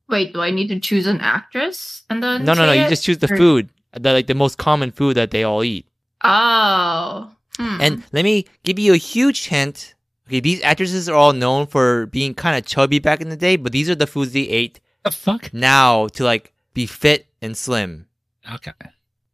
wait, do I need to choose an actress and then? No, no, no. say You just choose the Or- food, the like the most common food that they all eat. Oh. Hmm. And let me give you a huge hint. Okay, these actresses are all known for being kind of chubby back in the day, but these are the foods they ate The fuck? now to like be fit and slim. Okay.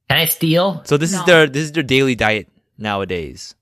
Can I steal? So this is their this is their daily diet nowadays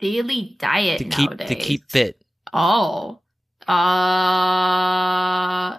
daily diet to keep nowadays. to keep fit. Oh. Uh.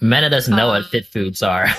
Mena doesn't know Uh. what fit foods are.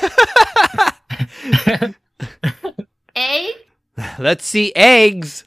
Egg. Let's see eggs.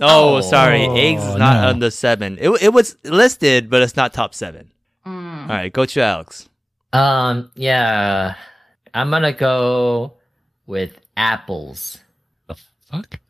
Oh, Oh. sorry, eggs is not no. on the seven. It it was listed, but it's not top seven. Mm. All right, go to Alex. um, yeah, I'm gonna go with apples. The fuck?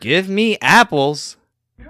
Give me apples.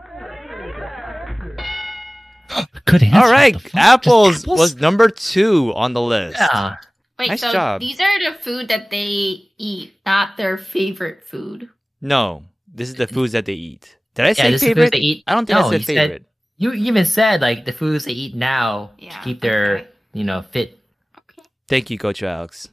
Good answer. All What right, the fuck? Just apples, was number two on the list. Yeah, Wait, Nice so job. these are the food that they eat, not their favorite food. No, this is the foods that they eat. Did I yeah. say This is favorite? foods they eat. I don't think no, I said you favorite. you even said like the foods they eat now Yeah, to keep their okay. you know fit. Okay. Thank you, Gochu Alex.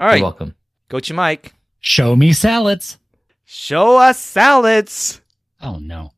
All right, You're welcome. Gochu Mike. Show me salads. Show us salads. Oh no.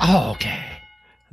Oh, okay.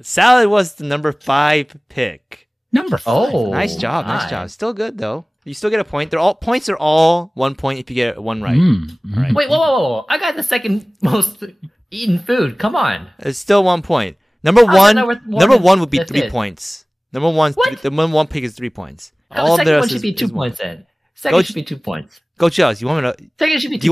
Salad was the number five pick. Number five. Oh, nice job, nice job. Still good though. You still get a point. They're all points are all one point if you get one right. Mm, mm. Right. Wait, whoa, whoa, whoa! I got the second most eaten food. Come on. It's still one point. Number How's one, number one number and one would be three is? points. Number one, What? the number one pick is three points. No, All the second one should is- be two is one. points then. Second Coach- should be two points. Gochu Alex, you want me to? Second should be two Do you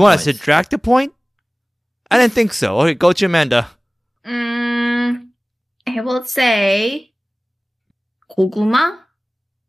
want to subtract a point? I didn't think so. Okay, Gochu Amanda. Mm, I will say goguma,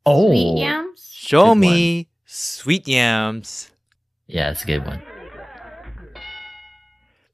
Oh, sweet yams. Show Good me sweet yams. yeah, that's a good one.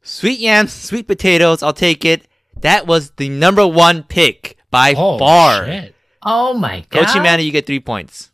Sweet yams, sweet potatoes. I'll take it. That was the number one pick by Oh, far. shit. Oh my god. Gochu Amanda, you get three points.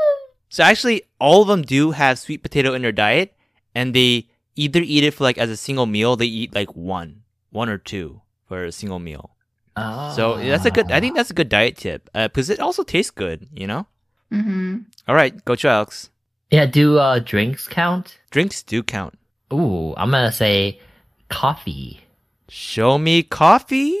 So actually, all of them do have sweet potato in their diet, and they either eat it for like as a single meal. They eat like one, one or two for a single meal. Oh. So that's a good. I think that's a good diet tip because it also tastes good. You know. Mm-hmm. All right, Gochu Alex. Yeah, do uh, drinks count? Drinks do count. Ooh, I'm gonna say coffee. Show me coffee.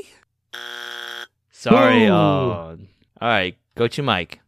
Sorry. Ooh. Oh. All right, go to Mike.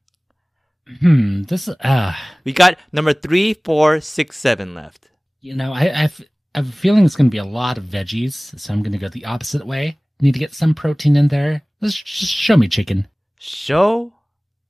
Hmm. This. Uh. We got number three, four, six, seven left. You know, I, I've, I have a feeling it's going to be a lot of veggies, so I'm going to go the opposite way. Need to get some protein in there. Let's just show me chicken. Show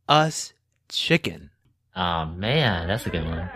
us chicken. Oh man, that's a good one.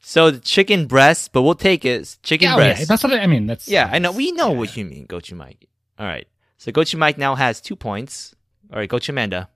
So the chicken breast, but we'll take it. Chicken Yeah, oh, yeah, breast. that's what I, I mean. That's Yeah, I know. We know yeah. what you mean, Gochu Mike. All right. So Gochu Mike now has two points. All right, Gochu Amanda.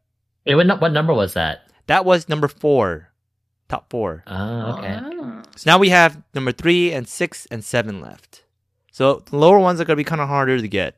Wait, what, what number was that? That was number four. Top four. Oh, okay. Ah. So now we have number three and six and seven left. So the lower ones are going to be kind of harder to get.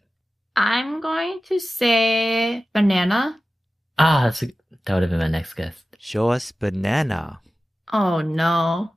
I'm going to say banana. Ah, that's a, that would have been my next guess. Show us banana. Oh no.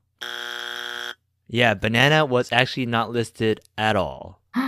Yeah, banana was actually not listed at all.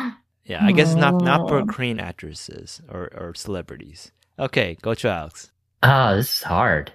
Yeah, I guess not not for Oh. Korean actresses or, or celebrities. Okay, go to Alex. Ah, this is hard.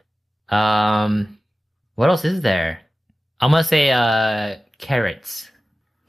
Um, what else is there? I'm gonna say uh carrots.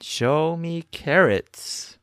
Show me carrots.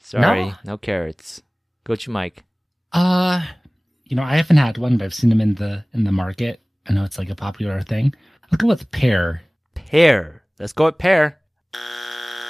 Sorry, no, carrots. Go to Mike. Uh, you know, I haven't had one, but I've seen them in the in the market. I know it's like a popular thing. I'll go with pear. Pear. Let's go with pear.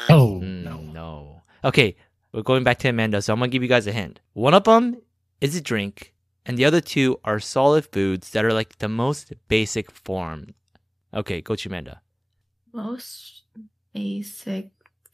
Oh Mm, no. no. Okay, we're going back to Amanda, so I'm gonna give you guys a hint. One of them is a drink, and the other two are solid foods that are like the most basic form. Okay, go to Amanda. Most basic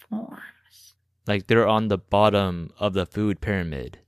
forms. Like they're on the bottom of the food pyramid.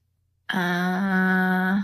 Uh,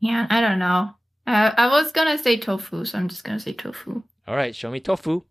yeah, I don't know. Uh, I was gonna say tofu, so I'm just gonna say tofu. All right, show me tofu.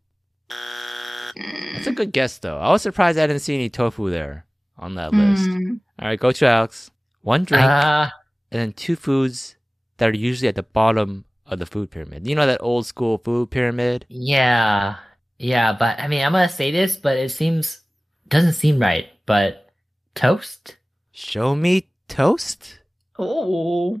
That's a good guess, though. I was surprised I didn't see any tofu there on that list. Mm, All right, go to Alex. One drink Ah, and then two foods that are usually at the bottom of the food pyramid. You know that old school food pyramid? yeah, yeah. But I mean, I'm gonna say this, but it seems doesn't seem right. But toast. Show me toast. Oh.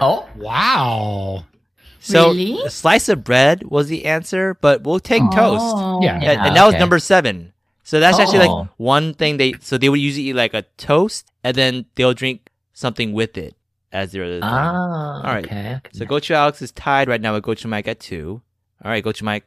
Oh, Wow. So Really? a slice of bread was the answer, but we'll take toast. Oh. Yeah. And, and that was number seven. So that's actually Oh. like one thing they. So they would usually eat like a toast, and then they'll drink something with it as their other thing. Ah, All right. Okay. okay. So Gochu Alex is tied right now with Gochu Mike at two. All right, Gochu Mike.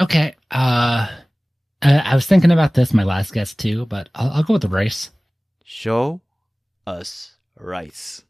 Okay. Uh, I, I was thinking about this my last guess too, but I'll, I'll go with the rice. Show us rice.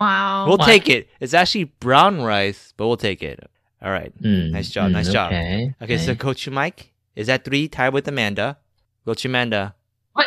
Wow. We'll what? take it. It's actually brown rice, but we'll take it. All right. Mm, Nice job, mm, nice job. Okay. Okay, so Gochu Mike is at three, tied with Amanda. Gochu Amanda. what?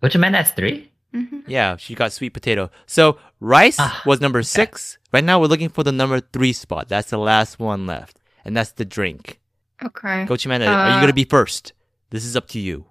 Which man has three? Mhm. Yeah, she got sweet potato. So rice Ah, was number six. Right now we're looking for the number three spot. That's the last one left. And that's the drink. Okay. Gochu Amanda, are you Uh, gonna be first? This is up to you.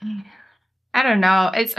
I don't know. It's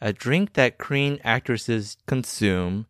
A drink that Korean actresses consume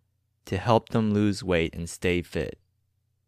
to help them lose weight and stay fit.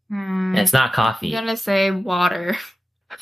Hmm, It's not coffee. I'm gonna say water.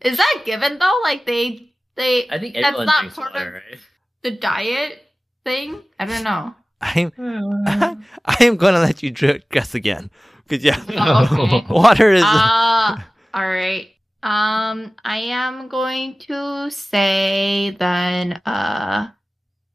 Is that given though? Like they they I think That's everyone not drinks part water, of- right? the diet thing? I don't know. I'm I am gonna let you guess again. Cause yeah, Oh, okay. water is Uh all right. Um I am going to say then uh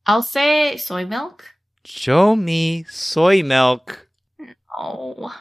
I'll say soy milk. show me soy milk. Oh.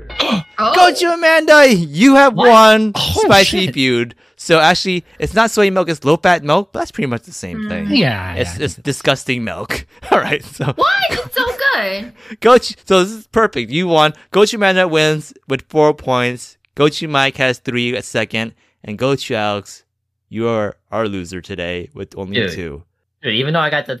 Gochu Amanda, you have What? won Oh, spicy shit. feud. So actually, it's not soy milk; it's low fat milk. But that's pretty much the same Mm. thing. Yeah. It's yeah. it's disgusting milk. All right, so Why? It's so good. Coach, so this is perfect. You won. Gochu Amanda wins with four points. Gochu Mike has three at second, and Gochu Alex, you are our loser today with only Dude. two, Dude, even though I got the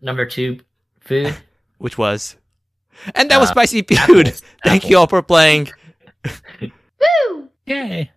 number two food, which was, and that was Uh, spicy food. apples, Thank you all for playing. Woo! Yay.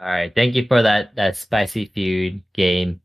All right, thank you for that that spicy feud game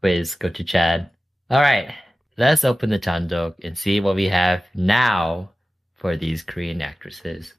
quiz. Go to Chad. All right, let's open the jangdok and see what we have now for these Korean actresses.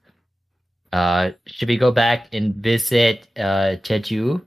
Uh, should we go back and visit uh Jeju?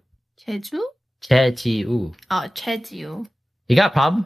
Jeju? Jeju. Oh, Jeju. You got a problem?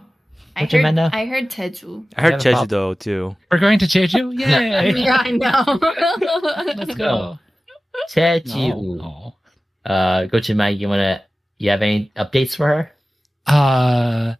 I What's heard, man? I heard Jeju. I heard have a problem. Jeju too. We're going to Jeju? Yay. yeah, I know. Let's go. Jeju. Oh. Uh, go to Mike. You wanna? You have any updates for her? Uh,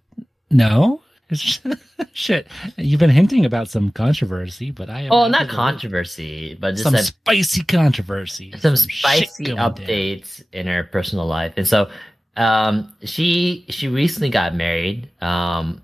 no. Shit. You've been hinting about some controversy, but I. Oh, not heard of controversy, but just Some that spicy controversy. some shit spicy going down. updates in her personal life and so um she she recently got married um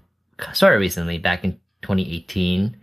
sort of recently back in 2018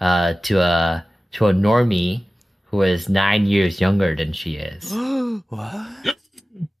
uh to a to a normie who is nine years younger than she is what?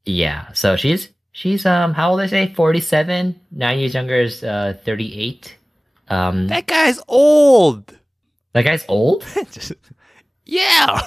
Yeah so she's she's um how old i say 47 nine years younger is uh 38 um That guy's old. that guy's old Just- yeah.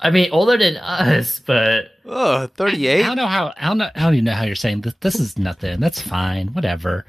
i mean older than us but Oh, 38. I 38. don't know how. I don't know. I don't even know how you're saying this. This is nothing. That's fine. Whatever.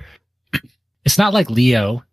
It's not like Leo.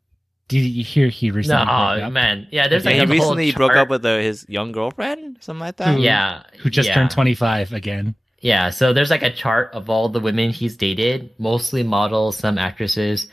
Did you hear he recently broke no up? man yeah there's Yeah, like he a whole recently broke up with uh, his young girlfriend, something like that. Who- yeah Who just yeah. turned 25 again? Yeah, so there's like a chart of all the women he's dated, mostly models, some actresses,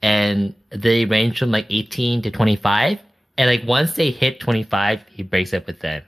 and they range from like 18 to 25. And like once they hit 25, he breaks up with them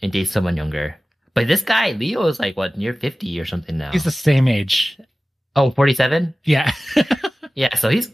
and dates someone younger. But this guy, Leo, is like what, near 50 or something now. He's the same age. oh, 47? Yeah. Yeah, so he's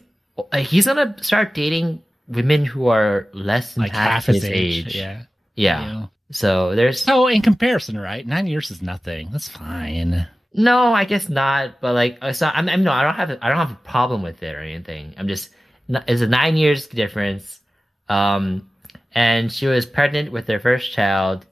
he's gonna start dating women who are less than like half his age. age. Yeah. Yeah. Know. So there's So in comparison, right? Nine years is nothing. That's fine. No, I guess not. But like, uh, so I'm, I'm no, I don't have, a, I don't have a problem with it or anything. I'm just, it's a nine years difference. Um, and she was pregnant with their first child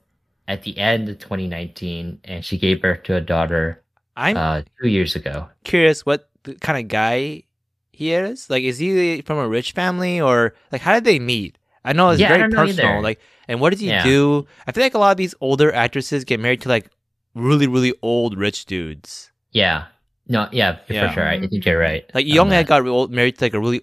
at the end of 2019, and she gave birth to a daughter I'm uh two years ago. curious what kind of guy he is. Like, is he from a rich family or like how did they meet? I know it's Yeah, very personal. either. Like, and what does he Yeah. do? I feel like a lot of these older actresses get married to like really, really old rich dudes. Yeah, no, yeah, Yeah. for sure. I mm-hmm. think you're right. Like, on Young that. had got real- married to like a really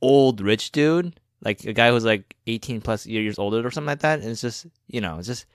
old rich dude, like a guy who's like 18 plus years older or something like that. And it's just, you know, it's just,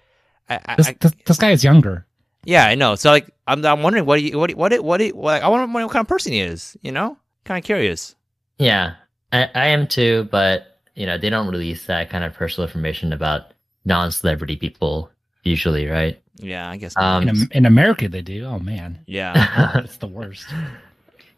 I, I, This, I, this, this guy is younger. Yeah, I know. So like, I'm, I'm wondering what he, what he, what it, what it, what, I wonder what kind of person he is. You know, kind of curious. Yeah, I, I am too, but you know, they don't release that kind of personal information about non-celebrity people usually, right? Yeah, I guess. Um, In, in America, they do. Oh man, yeah. it's the worst.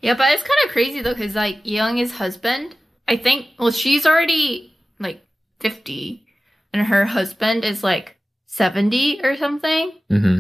Yeah, but it's kind of crazy though, because like Young's husband, I think, well, she's already like 50, and her husband is like 70 or something, hmm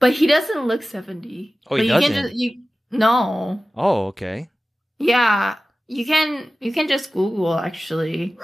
but he doesn't look 70. Oh, he But you doesn't? Can just, you, no. oh, okay. Yeah, you can you can just Google actually.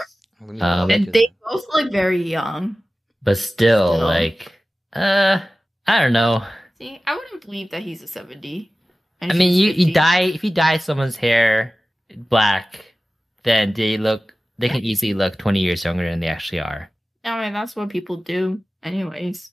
Um, And they both look very young. But still, Still. like, uh, I don't know. See, I wouldn't believe that he's a 70. I mean, she's you, you dye if you dye someone's hair black, then they look they can easily look twenty years younger than they actually are. I mean, that's what people do, anyways.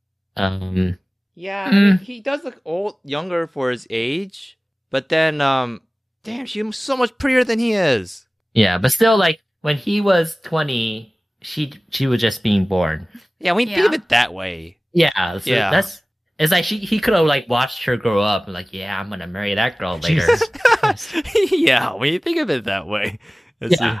Um, Yeah, I Mm. mean, he does look old, younger for his age. But then, um, damn, she's so much prettier than he is. yeah, but still, like when he was twenty, she she was just being born. Yeah, we Yeah. think of it that way. Yeah, so Yeah. that's it's like she he could have like watched her grow up and like, yeah, I'm gonna marry that girl later. Yeah, when you think of it that way. It's, yeah,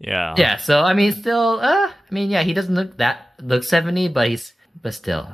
yeah. yeah. So I mean, still, uh, I mean, yeah, he doesn't look that look seventy, but he's but still,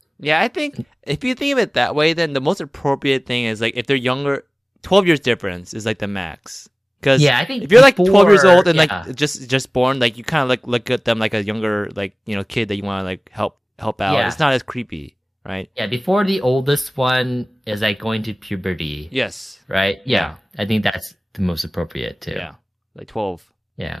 Yeah, I think if you think of it that way, then the most appropriate thing is like if they're younger, twelve years difference is like the max. Because yeah, I think if you're like twelve years old and yeah. like just just born, like you kind of like look at them like a younger like you know kid that you want to like help help out. Yeah. It's not as creepy, right? Yeah, before the oldest one is like going to puberty, Yes. right? Yeah, I think that's the most appropriate too. Yeah. Like twelve. Yeah.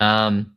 Um.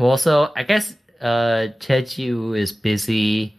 Well, so I guess uh, Cheju is busy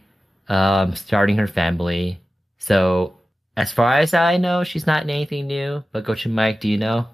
um starting her family. So as far as I know, she's not in anything new. But Gochu Mike, do you know?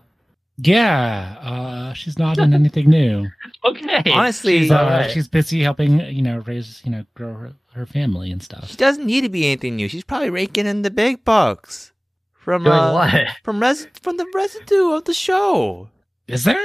Yeah, uh, she's not in anything new. Okay. Honestly, She's, uh, alright. she's busy helping, you know, raise, you know, grow her, her family and stuff. she doesn't need to be anything new. She's probably raking in the big bucks from doing uh, what? from res- from the residue of the show. Is there?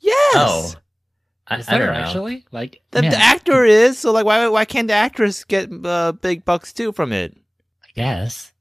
Yes. Oh, I, Is I there don't know. actually? Like The, the actor is so like why why can't the actress get uh, big bucks too from it? I guess.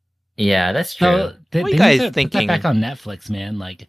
Yeah, that's true. So they, What are they you guys to put thinking? that back on Netflix, man. Like,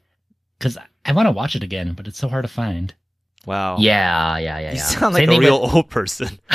because I want to watch it again, but it's so hard to find. Wow. yeah, yeah, yeah. You yeah. sound like Same a real with- old person.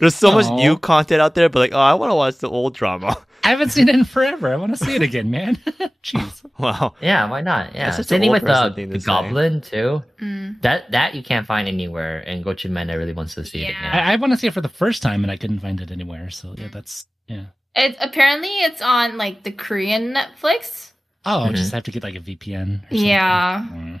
There's so much new content out there, but like, oh, I want to watch the old drama. I haven't seen it in forever. I want to see it again, man. Jeez. Wow. Yeah, why not? Yeah. That's such Same thing with person the, thing the say. Goblin too. Mm. That that you can't find anywhere, and Gochu Mena really wants to see it Yeah. again. I, I want to see it for the first time, and I couldn't find it anywhere. So yeah, that's yeah. It apparently it's on like the Korean Netflix. Oh, I Mhm. just have to get like a VPN. or something. Yeah. Mm.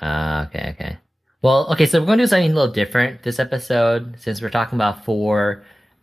Ah, okay, okay. Well, okay, so we're going to do something a little different this episode since we're talking about four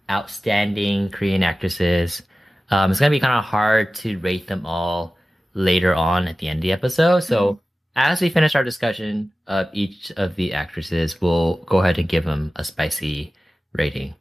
outstanding Korean actresses. Um, it's going to be kind of hard to rate them all later on at the end of the episode. So as we finish our discussion of each of the actresses, we'll go ahead and give them a spicy rating.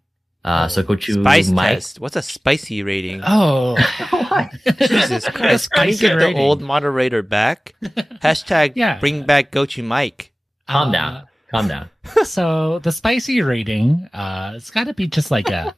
Uh, so go to Spice Mike. test. What's a spicy rating? Oh, Jesus Christ! Can you Spicy get the old moderator back? Hashtag Yeah. bring back Gochu Mike. Calm Uh, down. Calm down. so the spicy rating, uh, it's got to be just like a,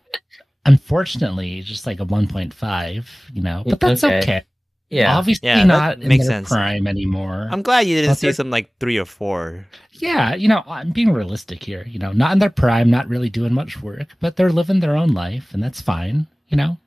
unfortunately, just like a 1.5, you know, but that's Okay. okay. Yeah. Obviously Yeah, not in makes their sense. prime anymore. I'm glad you didn't But see they're- like three or four. yeah, you know, I'm being realistic here. You know, not in their prime, not really doing much work, but they're living their own life, and that's fine. You know,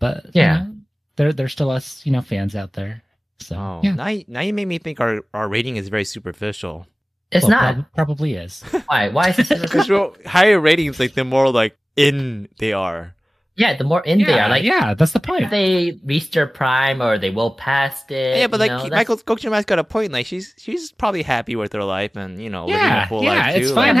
but you Yeah. know, there there's still us, you know, fans out there. So Oh, yeah, now you, now you made me think our, our rating is very superficial. It's Well, not. prob- probably is. Why? Why is it Because higher ratings, like the more like in they are. Yeah, the more in they are, like yeah, that's the if point. they reached their prime or they will past it. yeah, but like know, that's- Michael Gochu Mike's got a point. Like she's she's probably happy with her life and you know living Yeah, a full yeah, life too. it's like- fine but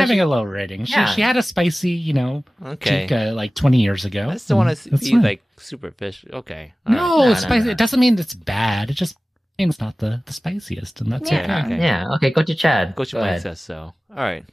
having she- a low rating. She, Yeah. she had a spicy, you know, okay. cheek uh, like 20 years ago. I still want and to that's be fine. like superficial. Okay. all right. No, No, it's no, spicy. no. It doesn't mean it's bad. It just means it's not the, the spiciest, and that's yeah, okay. okay. yeah. Okay, Gochu Chad. Gochu Go Mike ahead. says so. All right.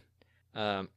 Um,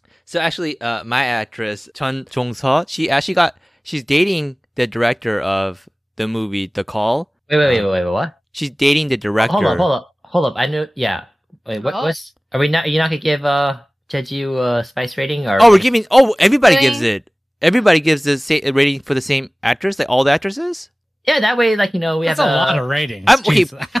so actually, uh, my actress Jeon Jong-seo, she actually got she's dating the director of the movie The Call. Wait, wait, wait, wait, wait, what? She's dating the director. Hold up, hold up, hold up. I knew. Yeah. Wait, what? Oh. What's? Are we not? Are you not gonna give uh Jeju a spice rating or? Oh, we're giving. Oh, everybody Doing- gives it. everybody gives the same rating for the same actress, like all the actresses. Yeah, that way, like you know, we That's have a lot of ratings. I'm- okay. Jeez, I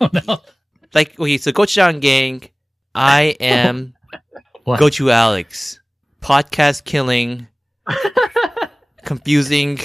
don't know. Like okay, so Gochujang gang, I am What? Gochu Alex, podcast killing, confusing,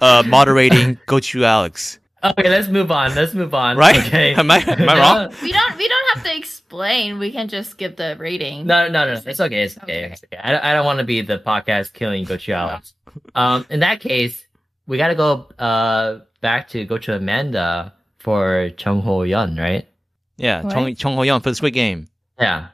uh, moderating Gochu Alex. Okay, let's move on. Let's move on. Right? Okay. Am I- am I wrong? We don't we don't have to explain. We can just give the rating. No, no, no. It's okay. It's okay. It's okay. I, don't- I don't want to be the podcast killing Gochu Alex. Um, in that case, we got to go uh back to Gochu Amanda for Jung Ho-yeon, right? Yeah, What? Chong Jung Ho-yeon for the Squid Game. Yeah.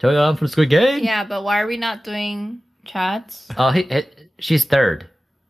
Chung Ho Yun for the Squid Game. Yeah, but why are we not doing chats? Oh, he, he, she's third.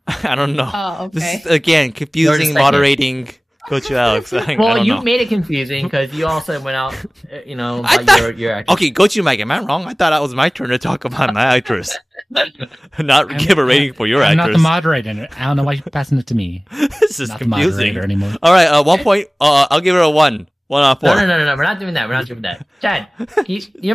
I don't know. Oh, This okay. is again You're confusing, the second. moderating Gochu Alex. I, I Well, don't you know. made it confusing because you also went out, uh, you know, I about thought- your your actress. Okay, Gochu Mike, am I wrong? I thought that was my turn to talk about my actress, not I'm- give a rating for your I'm not actress. the moderator. I don't know why you're passing it to me. this is not the confusing. moderator anymore. All right, uh, one point. Uh, I'll give her a one. One out of four. No, no, no, no, no. We're not doing that. We're not doing that. Chad, you, you're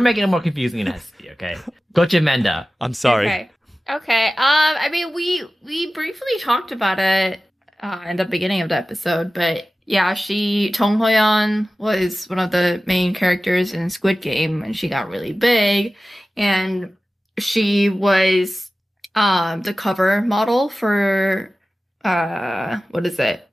making it more confusing than it has to be. Okay, Gochu Amanda. I'm sorry. Okay. Okay. Um, I mean, we we briefly talked about it uh, in the beginning of the episode, but yeah, she Jung Ho-yeon was one of the main characters in Squid Game, and she got really big, and she was um the cover model for uh what is it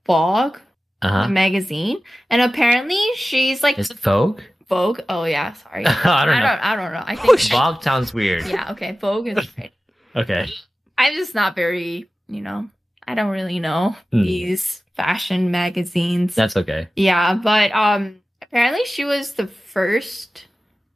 Vogue Uh huh. magazine, and apparently she's like Is Vogue? Vogue. Oh yeah, sorry. I don't know. I don't, I don't know. I think Vogue sounds weird. yeah. Okay, Vogue is right. Okay. I'm just not very, you know, I don't really know Hmm. these fashion magazines. That's okay. yeah, but um apparently she was the first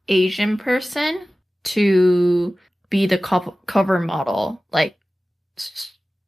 Asian person to be the co- cover model. Like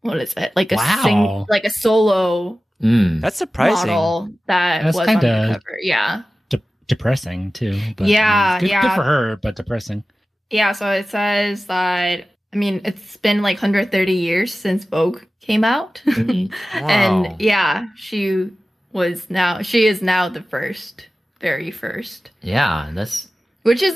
what is it? Like a sing Wow. like a solo Mm. That's surprising. model that That's was on the kinda- cover. Yeah. De- depressing too. But, Yeah, good, yeah. Good for her, but depressing. Yeah, so it says that I mean it's been like 130 years since Vogue came out. Wow. And yeah, she was now she is now the first, very first, Yeah, that's which is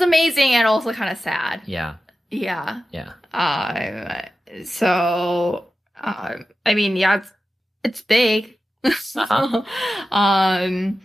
amazing and also kind of sad. yeah, Yeah. yeah. Uh, so um, I mean, yeah, it's, it's big. Uh-huh. um.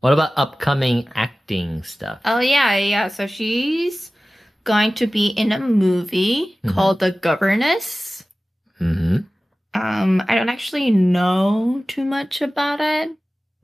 What about upcoming acting stuff? Oh yeah, yeah. So she's going to be in a movie Mhm. called The Governess. Mm-hmm. Um, I don't actually know too much about it,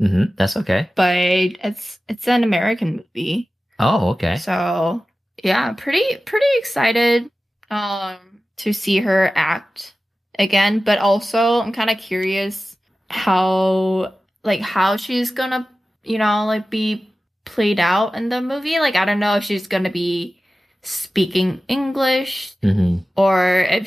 Mm-hmm. That's okay. but it's it's an American movie. Oh, okay. So yeah, pretty pretty excited um to see her act again, but also I'm kind of curious how like how she's gonna you know like be played out in the movie. Like I don't know if she's gonna be speaking English Mm-hmm. or if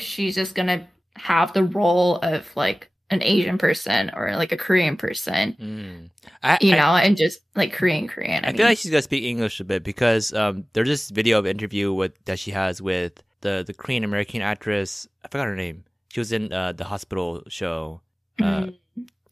she's just gonna have the role of like an Asian person or like a Korean person, Mm. I, you I- know, and just like Korean Korean. I I, feel like she's gonna speak English a bit because um, there's this video of interview with that she has with the the Korean American actress. I forgot her name. She was in uh, the hospital show, uh, Mm.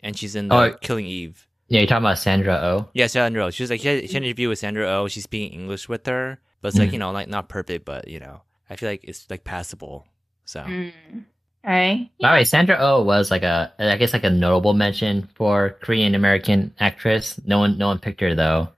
and she's in the Oh. Killing Eve. Yeah, you're talking about Sandra Oh. Yeah, Sandra Oh. She was like she had, she had an interview with Sandra Oh. She's speaking English with her, but it's like Mm. you know like not perfect, but you know I feel like it's like passable. So Mm. Right. By the way, Sandra Oh was like a, I guess like a notable mention for Korean American actress. No one, no one picked her though.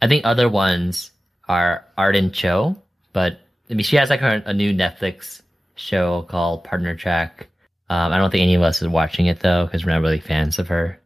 I think other ones are Arden Cho, but I mean, she has like her, a new Netflix show called Partner Track. Um, I don't think any of us is watching it though, because we're not really fans of her.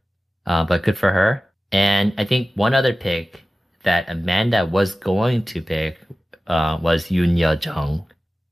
Uh, but good for her. And I think one other pick that Amanda was going to pick, uh, was Yoon Ye Jung.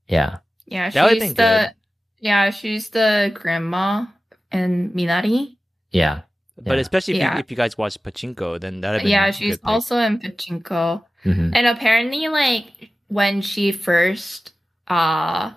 Yeah. Yeah, That would've she's the yeah, she's the grandma and Minari. Yeah. but Yeah. especially if, Yeah. you, if you guys watch Pachinko, then that'd been Yeah, she's good also in Pachinko. hmm And apparently like when she first uh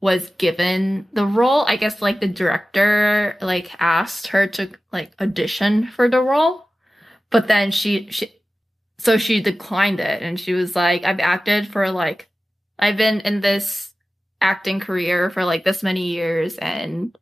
was given the role, I guess like the director like asked her to like audition for the role. But then she she so she declined it and she was like I've acted for like I've been in this acting career for like this many years and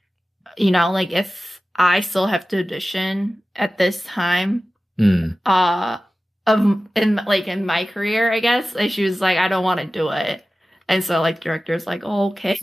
you know like if I still have to audition at this time Mm. uh of in like in my career i guess and she was like i don't want to do it and so like director's like oh okay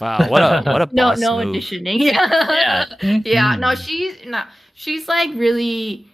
Wow, what a what a no, boss no move. auditioning. Yeah. Yeah. yeah. No, Mhm. she's no, she's like really,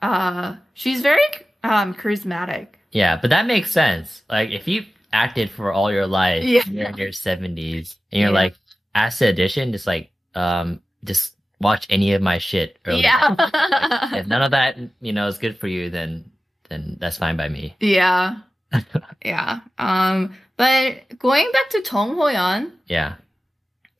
uh, she's very um charismatic. Yeah, but that makes sense. Like if you acted for all your life, Yeah. you're in your seventies, and you're Yeah. like, asked to audition, just like, um, just watch any of my shit. early. Yeah. If none of that, you know, is good for you, then then that's fine by me. yeah. Yeah. Um, but going back to Jung Ho-yeon, Yeah.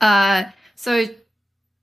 uh, so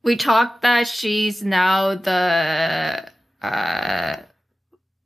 we talked that she's now the uh,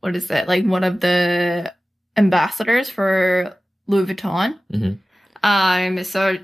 what is it? Like one of the ambassadors for Louis Vuitton. Mhm. Um, so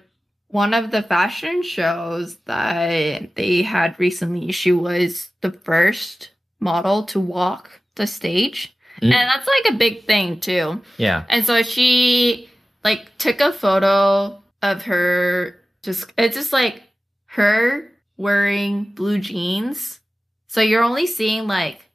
one of the fashion shows that they had recently, she was the first model to walk the stage. Mm. And that's like a big thing too. Yeah. And so she like took a photo of her just it's just like her wearing blue jeans. So you're only seeing like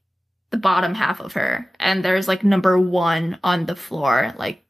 the bottom half of her and there's like number 1 on the floor like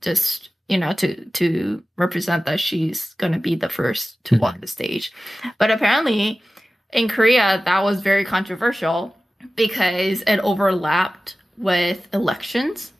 just you know to to represent that she's to be the first to Mhm. walk the stage. But apparently in Korea that was very controversial because it overlapped with elections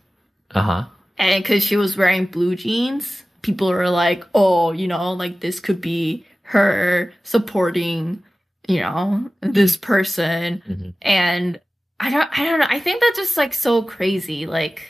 Uh huh. and because she was wearing blue jeans people were like oh you know like this could be her supporting you know this person hmm and i don't i don't know i think that's just like so crazy like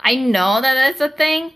i know that that's a thing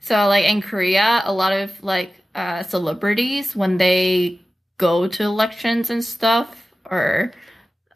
so like in korea a lot of like uh celebrities when they go to elections and stuff or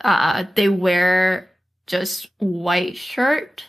uh they wear just white shirt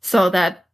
so that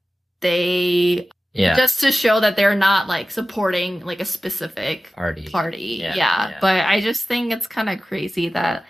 they Yeah. just to show that they're not like supporting like a specific Party. party. Yeah, Yeah. yeah. But I just think it's kind of crazy that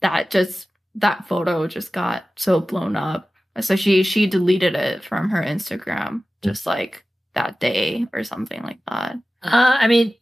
that just that photo just got so blown up. So she she deleted it from her Instagram just like that day or something like that. Uh, I mean,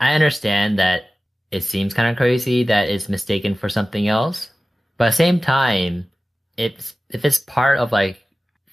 I understand that it seems kind of crazy that it's mistaken for something else, but at the same time, it's if it's part of like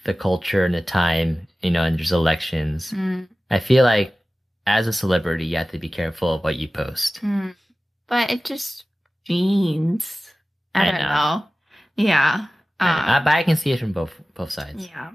the culture and the time, you know, and there's elections, Mm, I feel like as a celebrity, you have to be careful of what you post. mm. But it just jeans. I, I don't know. know. Yeah. I- Uh, but I can see it from both both sides. yeah.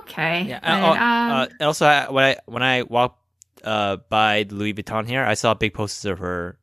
Okay. Yeah. But, uh, um, uh, also, I, when I when I walked uh, by the Louis Vuitton here, I saw big posters of her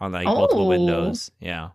on like multiple Oh. windows. Yeah.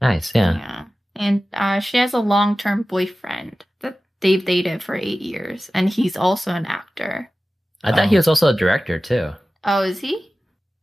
Nice, yeah. Yeah. And uh, she has a long term boyfriend that they've dated for eight years, and he's also an actor. I thought Oh. he was also a director too. Oh, is he?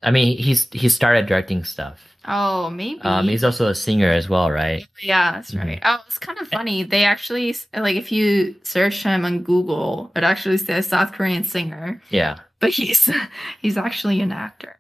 I mean, he's he started directing stuff. Oh, maybe. Um, he's also a singer as well, right? yeah, that's Mhm. right. Oh, it's kind of funny. They actually, like, if you search him on Google, it actually says South Korean singer, Yeah. but he's he's actually an actor.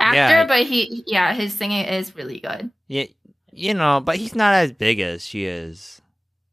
Actor, Yeah. but he, yeah, his singing is really good. Yeah. You know, but he's not as big as she is.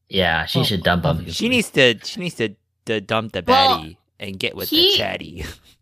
Yeah, she Well, should dump him. She needs to. She needs to, to dump the Well, baddie and get with he- the chatty.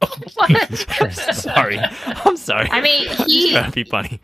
Jesus Christ. sorry, I'm sorry. I mean, he trying to be funny.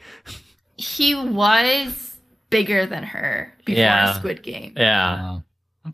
he was bigger than her before Yeah. Squid Game. Yeah.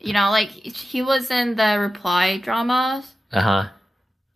You know, like he was in the Reply dramas. Uh huh.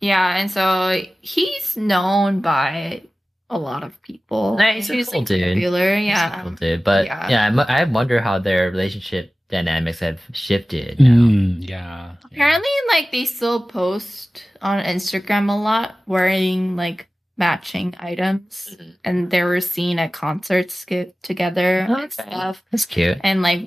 Yeah, and so he's known by a lot of people. Nah, he's a He's cool like, dude. popular, He's a yeah. cool dude. But yeah. yeah, I wonder how their relationship dynamics have shifted. Now. Mm, yeah. Apparently, like they still post on Instagram a lot, wearing like matching items, Mhm. and they were seen at concerts get together and Okay. stuff. That's cute. And like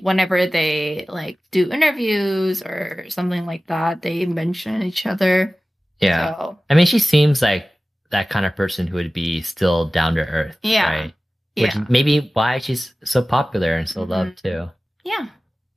whenever they like do interviews or something like that, they mention each other. Yeah. So, I mean, she seems like that kind of person who would be still down to earth. Yeah. Right? Which yeah. maybe why she's so popular and so Mhm. loved too. Yeah.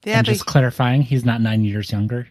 Yeah, and just clarifying, he's not nine years younger.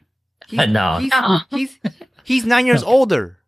He's, No. he's, No. he's he's nine years No. older.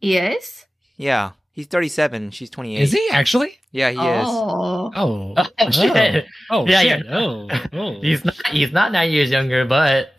Yes. Yeah, he's 37. She's 28. Is he actually? Yeah, he is. oh. Oh. Oh, shit. Oh, Yeah, shit. yeah. Oh. oh. He's not. He's not nine years younger, but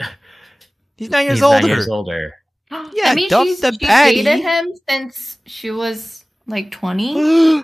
He's nine years he's older. nine years older. Yeah, I mean, dump she's, the she baddie. dated him since she was like 20.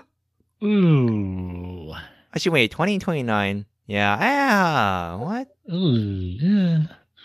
Ooh. Actually, wait, 20 and 29. Yeah, ah, what? Ooh. Yeah.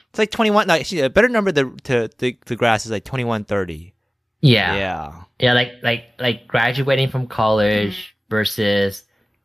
It's like 21. No, actually, a better number to, to, to, to grass is like 21, 30. Yeah. Yeah. Yeah, like like like graduating from college versus,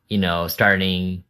you know, starting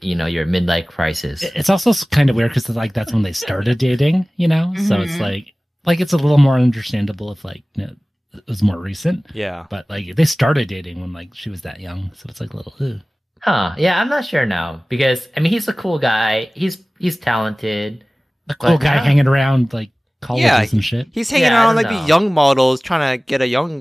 you know, your midlife crisis. It's also kind of weird because like that's when they started dating, you know. So it's Mhm. like like it's a little more understandable if like you know, it was more recent. Yeah. But like they started dating when like she was that young, so it's like a little. Ugh. Huh. Yeah, I'm not sure now because I mean he's a cool guy. He's he's talented The cool But guy now- hanging around like colleges Yeah, and shit. He's hanging Yeah, I around don't like know. the young models, trying to get a young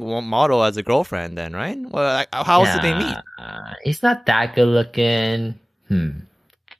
wo- model as a girlfriend. Then, right? Well, like, how else did they meet? Uh, he's not that good looking. Hmm.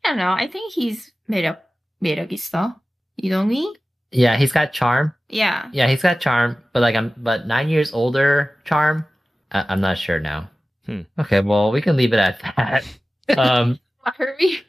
I don't know. I think he's 매력 매력 있어. 이동이? Yeah, he's got charm. Yeah. Yeah, he's got charm, but like I'm but nine years older charm. I, I'm not sure now. Hmm. Okay, well we can leave it at that. um, Harvey.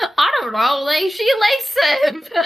I don't know. Like she likes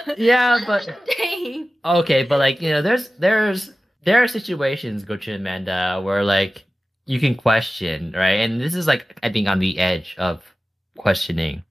him. Yeah, but- Dang. okay, but like you know, there's there's there are situations, Gochu and Amanda, where like you can question, right? And this is like I think on the edge of questioning.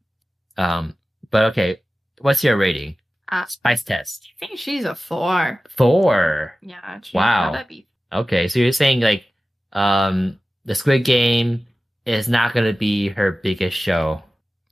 Um, but okay, what's your rating? Uh, Spice test I think she's a four. four. Yeah. Wow. be. Okay, so you're saying like um the Squid Game is not going to be her biggest show.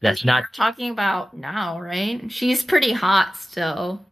That's not talking about now, right? She's pretty hot still.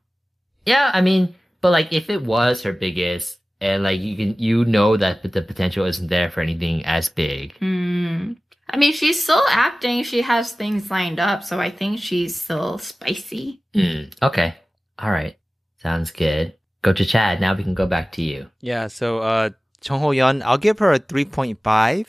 Yeah, I mean, but like if it was her biggest and like you can you know that the potential isn't there for anything as big. Hmm. I mean, she's still acting. She has things lined up, so I think she's still spicy. Hmm, okay. All right. Sounds good. Gochu Chad. Now we can go back to you. Yeah, so uh Jung Ho-yeon, I'll give her a 3.5.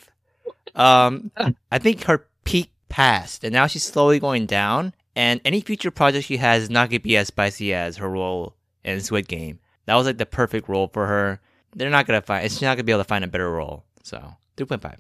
Um I think her peak passed and now she's slowly going down and any future project she has is not going to be as spicy as her role in Squid Game. That was like the perfect role for her. They're not going to find she's not going to be able to find a better role. So, 3.5.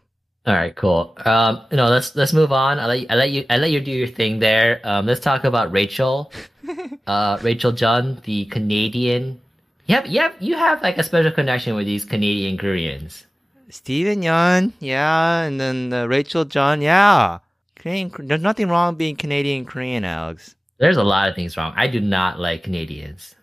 All right, cool. Um, no, let's let's move on. I let you, I let you I let you do your thing there. Um, let's talk about Rachel. uh, Rachel John, the Canadian. Yep, yep. you have like a special connection with these Canadian Koreans. Steven Yeun, yeah, and then uh, Rachel John, yeah. There's nothing wrong being Canadian Korean, Alex. There's a lot of things wrong. I do not like Canadians.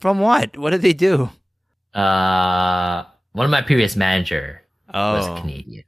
From what? What did they do? Uh, one of my previous manager was Oh, Canadian.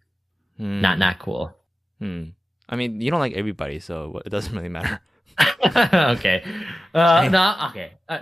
hmm, Not not cool. Hmm. I mean, you don't like everybody, so it doesn't really matter. okay. Uh, no. Okay. Uh,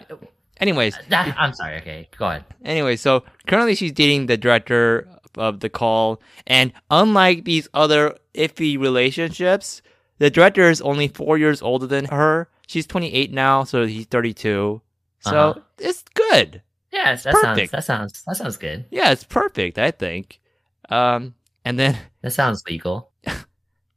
Anyways, that, I'm sorry. Okay. Go ahead. anyway, so currently she's dating the director of the call, and unlike these other iffy relationships, the director is only four years older than her. She's 28 now, so he's 32. So Uh-huh. it's good. Yes, that sounds Perfect. that sounds that sounds good. Yeah, it's perfect, I think. Um, and then That sounds legal.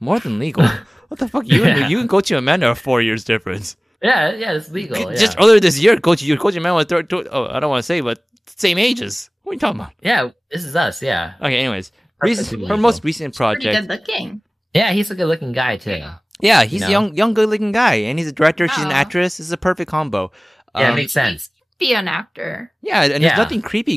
more than legal. what the fuck? You Yeah. and you and Gochu Amanda are four years difference. Yeah, yeah, it's legal. Yeah. Just earlier this year, Coach, you Gochu Amanda was thir- tw- oh, I don't want to say, but same ages. What are you talking about? yeah, this is us. Yeah, Okay, anyways, recent, her most recent Pretty project. good looking. yeah, he's a good-looking guy too. Yeah, he's You a know? young, young, good-looking guy, and he's a director. She's an actress. This is a perfect combo. Yeah, it Um, makes sense. Be an actor. yeah, and Yeah. there's nothing creepy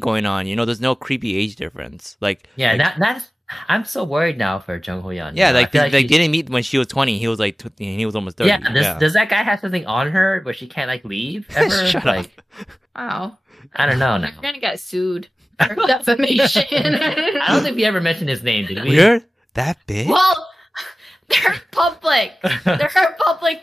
going on. You know, there's no creepy age difference. Like, Yeah, like, that that's. I'm so worried now for Jung Ho Yeon. yeah, you know? Like, they, they didn't meet when she was 20. He was like, tw- he was almost 30. Yeah, does, does that guy have something on her where she can't like leave ever? Shut like, up. Wow. I don't know. Now. You're gonna get sued for defamation. I don't think we ever mentioned his name, did we? We're that big? Well, they're public. They're a public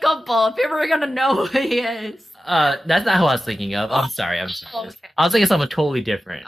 couple. People are gonna know who he is. Uh, that's not who I was thinking of. I'm sorry. I'm sorry. Oh, okay. I was thinking of someone totally different.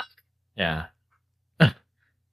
Yeah. go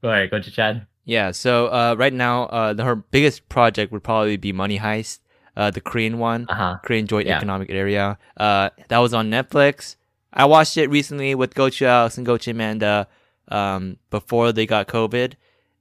ahead. Gochu Chad. Yeah, so uh, right now, uh, the, her biggest project would probably be Money Heist, uh, the Korean one, Uh huh. Korean Joint Yeah. Economic Area. Uh, that was on Netflix. I watched it recently with Gochu Alex and Gochu Amanda um, before they got COVID,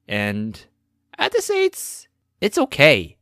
and I have to say it's it's okay.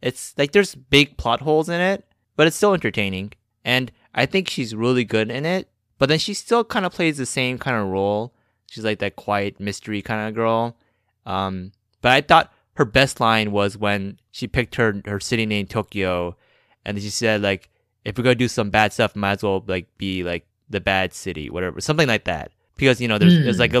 It's like there's big plot holes in it, but it's still entertaining, and I think she's really good in it. But then she still kind of plays the same kind of role. She's like that quiet mystery kind of girl. Um, but I thought her best line was when she picked her her city name Tokyo, and she said like, if we're gonna do some bad stuff, might as well like be like the bad city, whatever, something like that. Because you know, there's there's Hmm. like a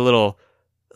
little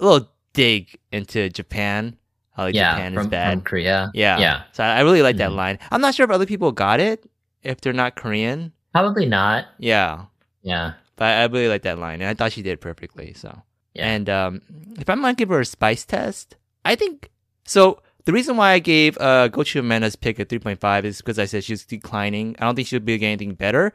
a little dig into Japan, how like yeah, Japan from, is bad. from Korea. yeah, Yeah. So I really like that Mhm. line. I'm not sure if other people got it if they're not Korean. Probably not. Yeah, Yeah. but I really like that line, and I thought she did perfectly. So Yeah. And um, if I'm gonna give her a spice test, I think so. The reason why I gave uh, Gochu Amanda's pick a 3.5 is because I said she's declining. I don't think she'll be getting anything better.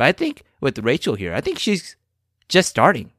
But I think with Rachel here, I think she's just starting.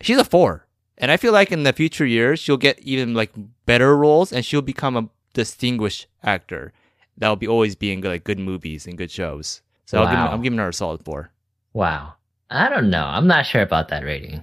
She's a four. And I feel like in the future years, she'll get even like better roles and she'll become a distinguished actor that will be always be in like good movies and good shows. So I'll give, Wow. I'm giving her a solid four. Wow. I don't know. I'm not sure about that rating.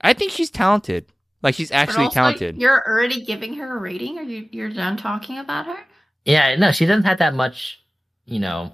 I think she's talented. Like she's actually also, talented. You're already giving her a rating? Are you you're done talking about her? Yeah, no, she doesn't have that much, you know,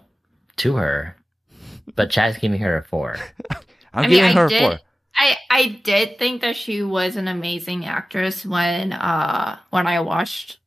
to her. But Chad's giving her a four. I'm I mean, giving I her a did- four. I I did think that she was an amazing actress when uh when I watched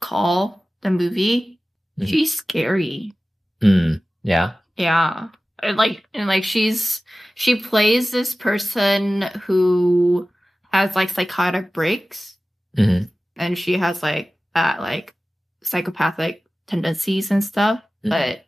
Call the movie. Mhm. She's scary. Mm, yeah. Yeah. And like and like she's she plays this person who has like psychotic breaks hmm and she has like that like psychopathic tendencies and stuff. Mhm. But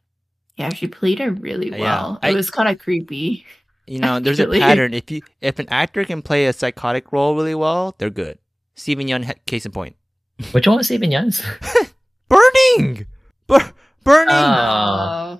yeah, she played it really Yeah, well. I- it was kind of creepy. You know, there's a pattern. If you if an actor can play a psychotic role really well, they're good. Steven Yeun, case in point. Which one was Steven Yeun's? Burning, Bur- burning. Uh,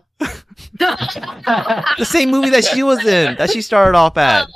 the same movie that she was in, that she started off at.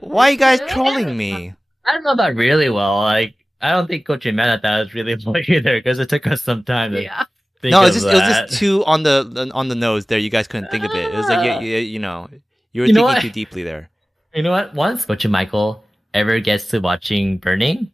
Why are you guys trolling me? I don't know about really well. Like, I don't think Gochu Amanda thought it was really well either because it took us some time to yeah. Think No, of it's just it was just too on the on the nose there. You guys couldn't think of it. It was like you, you, you know you were You know thinking what? too deeply there. You know what? Once Gochu Michael ever gets to watching Burning,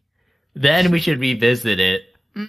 then we should revisit it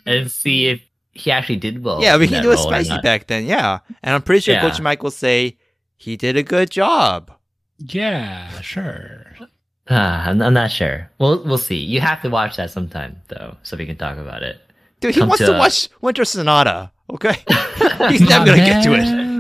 and see if he actually did well. yeah, we can do a spicy not. back then. Yeah, and I'm pretty sure Yeah. Gochu Mike will say he did a good job. Yeah, sure. Ah, I'm, I'm not sure. We'll we'll see. You have to watch that sometime though, so we can talk about it. Dude, he Come wants to- to watch Winter Sonata. Okay, he's never gonna get to it.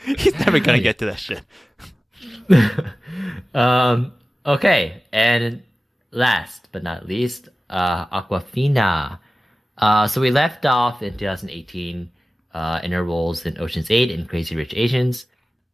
He's never gonna get to that shit. um. Okay, and last but not least, uh, Awkwafina. Uh, so we left off in 2018 uh, in her roles in Ocean's Eight and Crazy Rich Asians.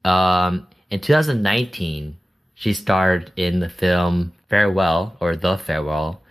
Um, in 2019, she starred in the film Farewell or The Farewell.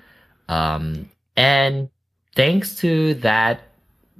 Um, and thanks to that,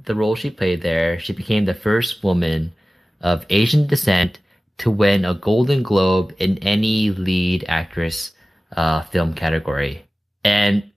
the role she played there, she became the first woman of Asian descent to win a Golden Globe in any lead actress uh, film category. And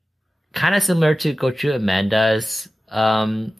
kind of similar to Gochu Amanda's um,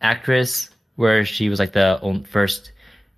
actress, where she was like the first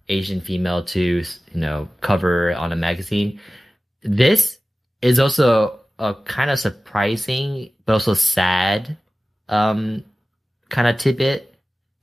Asian female to, you know, cover on a magazine. This is also a kind of surprising, but also sad um, kind of tidbit.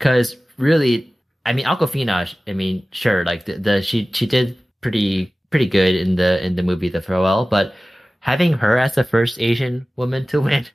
Because really, I mean, Awkwafina. I mean, sure, like the, the she she did pretty pretty good in the in the movie The Farewell, but having her as the first Asian woman to win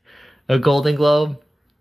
a Golden Globe,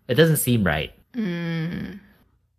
it doesn't seem right. Mm,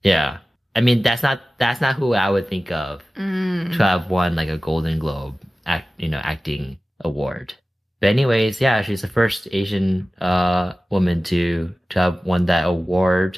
Yeah, I mean that's not that's not who I would think of mm. to have won like a Golden Globe act you know acting award. But anyways, yeah, she's the first Asian uh woman to to have won that award.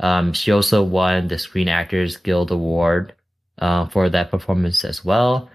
Um, she also won the Screen Actors Guild Award uh, for that performance as well.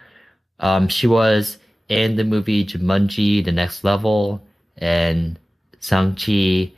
Um, she was in the movie Jumanji: The Next Level and Shang-Chi: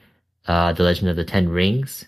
uh, The Legend of the Ten Rings.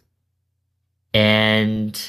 And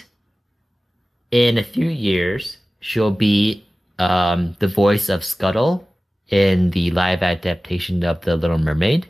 in a few years, she'll be um, the voice of Scuttle in the live adaptation of The Little Mermaid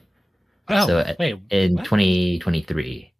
Oh, So, uh, wait. in what? 2023.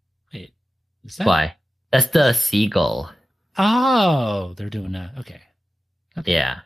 Is that- Why? That's the seagull. Oh, they're doing that. Okay. Yeah.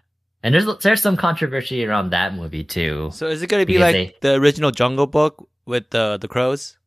And there's there's some controversy around that movie too. So is it gonna be Because like the original Jungle Book with the the crows?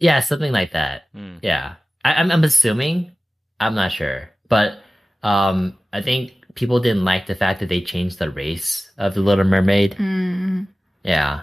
Yeah, something like that. Hmm. Yeah, I, I'm I'm assuming. I'm not sure, but um, I think people didn't like the fact that they changed the race of the Little Mermaid. Mm, Yeah,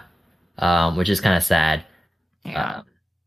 um, which is kind of sad. yeah. Um,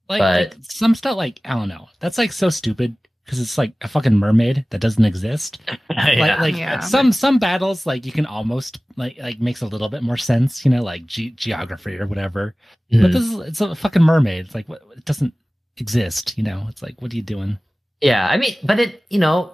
Like, But- like some stuff, like I don't know. That's like so stupid because it's like a fucking mermaid that doesn't exist. Like, yeah. like Yeah. some some battles, like you can almost like like makes a little bit more sense, you know, like ge- geography or whatever. But Mhm. this is it's a fucking mermaid. It's like what, it doesn't exist, you know. It's like what are you doing? Yeah, I mean, but it, you know,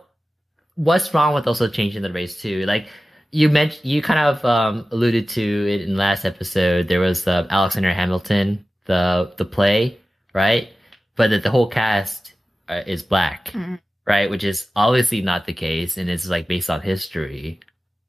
what's wrong with also changing the race too? Like, you mentioned you kind of um, alluded to it in the last episode. There was uh, Alexander Hamilton, the the play, right? But that the whole cast uh, is black, Mhm. right? Which is obviously not the case, and it's like based on history.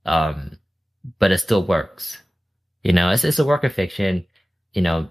Um, but it still works. You know, it's it's a work of fiction. You know,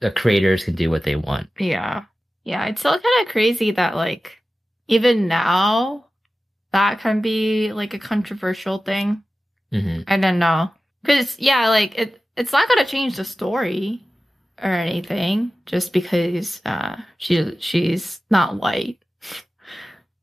the creators can do what they want. Yeah. Yeah. It's still kind of crazy that, like, even now, that can be like a controversial thing. hmm I don't know. Because, yeah, like, it, it's not to change the story or anything just because uh, she she's not white.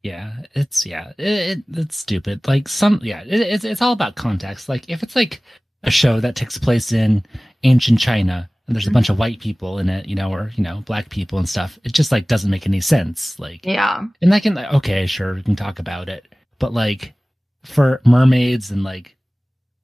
Yeah, it's yeah, it, it, it's stupid. Like some, yeah, it, it's it's all about context. Like if it's like a show that takes place in ancient China and there's a bunch of white people in it, you know, or you know, black people and stuff, it just like doesn't make any sense. Like, Yeah. and that can like, okay, sure, we can talk about it, but like for mermaids and like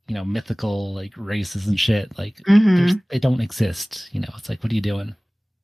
you know mythical like races and shit, like hmm they don't exist. You know, it's like, what are you doing?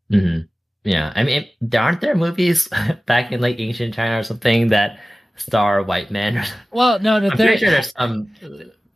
hmm Yeah, I mean, there aren't there movies back in like ancient China or something that star white men? Well, no, no, I'm they're pretty sure there's some.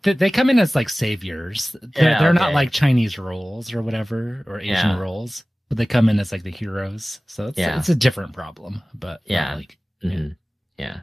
they, they come in as like saviors. They're, Yeah, they're not like Chinese roles or whatever or Asian Yeah. roles, but they come in as like the heroes. So it's Yeah. it's a different problem. But Yeah. like Mhm. Yeah.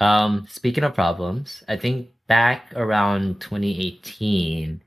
Um, speaking of problems, I think back around 2018,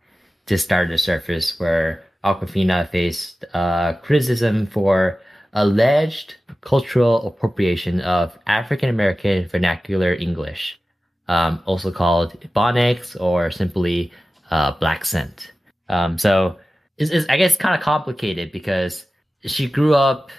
this started to surface where Awkwafina faced uh, criticism for alleged cultural appropriation of African American vernacular English, um, also called Ebonics or simply uh, Blaccent. Um, so it's, it's, I guess, kind of complicated because she grew up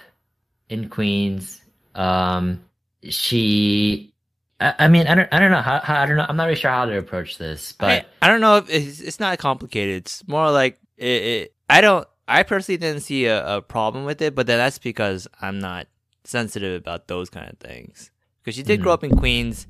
in Queens. Um, she I, I mean i don't i don't know how, how i don't know i'm not really sure how to approach this but I, I don't know if it's, it's not complicated. It's more like it, it. I don't. I personally didn't see a, a problem with it, but then that's because I'm not sensitive about those kind of things. Because she did grow up in Queens,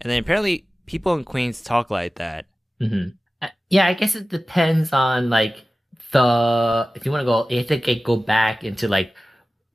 and then apparently people in Queens talk like that. mhm. Uh, yeah i guess it depends on like the if you want to go you have to go back into like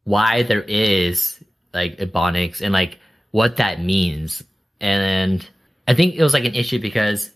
why there is like ebonics and like what that means and i think it was like an issue because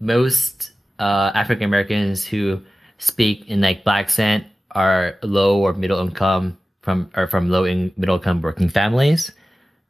most uh african americans who speak in like blaccent are low or middle income from or from low in middle income working families.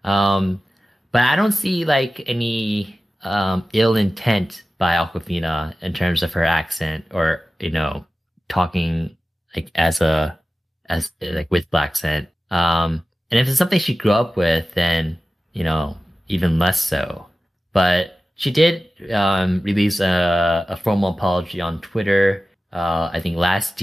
Um but i don't see like any um ill intent by awkwafina in terms of her accent or you know talking like as a as like with blaccent um and if it's something she grew up with then you know even less so but she did um, release a, a formal apology on Twitter, uh, I think last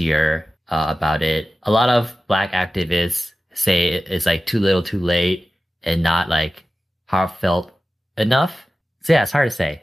year, uh, about it. A lot of black activists say it's like too little, too late, and not like heartfelt enough. So yeah, it's hard to say.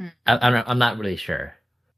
Mm. I, I'm I'm not really sure.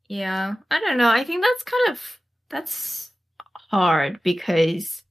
Yeah, I don't know. I think that's kind of that's hard because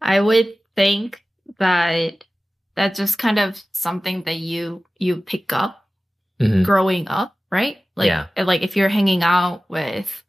I would think that that's just kind of something that you you pick up Mhm. growing up, right? Like Yeah. like if you're hanging out with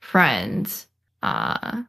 friends, uh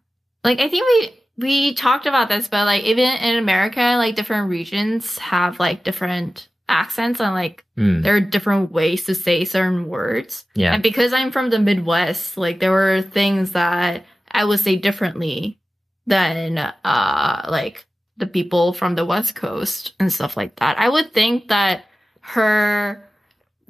like I think we we talked about this, but like even in America, like different regions have like different accents and like Mm, there are different ways to say certain words. yeah. And because I'm from the Midwest, like there were things that I would say differently than uh like the people from the West Coast and stuff like that. I would think that her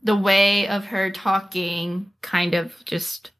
the way of her talking kind of just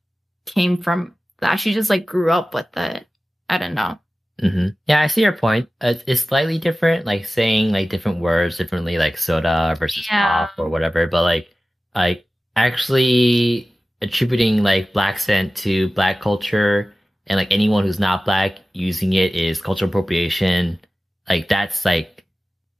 came from that. She just like grew up with it. I don't know. hmm Yeah, I see your point. Uh, it's slightly different, like saying like different words differently, like soda versus Yeah. pop or whatever. But like, like actually attributing like blaccent to black culture and like anyone who's not black using it is cultural appropriation. Like that's like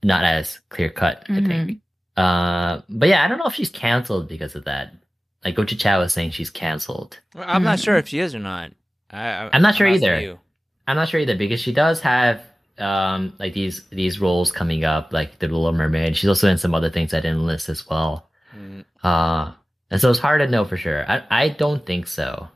not as clear cut. I think. Uh, but yeah, I don't know if she's canceled because of that. Like Gochu Chow was saying, she's canceled. Well, I'm not Mhm. sure if she is or not. I, I, I'm not sure asking either. you. I'm not sure either because she does have um like these these roles coming up, like the Little Mermaid. She's also in some other things I didn't list as well. Mm. Uh and so it's hard to know for sure. I I don't think so.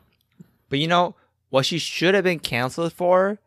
But you know what she should have been canceled for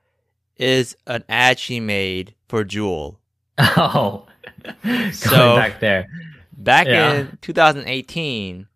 is an ad she made for Juul Oh, going So- back there. back Yeah. in 2018.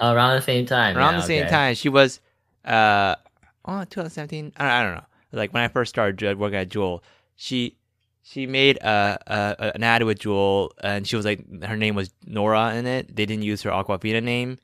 Around the same time. around yeah, the same okay. time. She was, uh, oh, 2017. I don't, I don't know. Like when I first started working at Juul, she she made a, a an ad with Juul, and she was like, her name was Nora in it. They didn't use her Awkwafina name,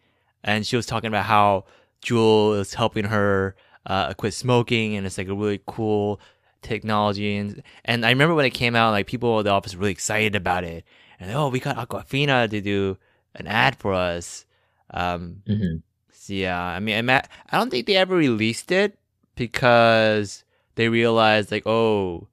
and she was talking about how Juul is helping her uh, quit smoking, and it's like a really cool technology. And and I remember when it came out, like people at the office were really excited about it, and oh, we got Awkwafina to do an ad for us. Um, Mhm. so yeah, I mean, I'm at, I don't think they ever released it because they realized like, oh,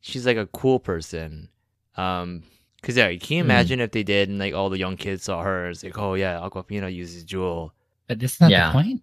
she's like a cool person. Um, cause yeah, can you Hmm. imagine if they did and like all the young kids saw her? It's like, oh yeah, Awkwafina uses Juul. But that's not Yeah. the point.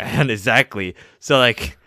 and exactly. So like,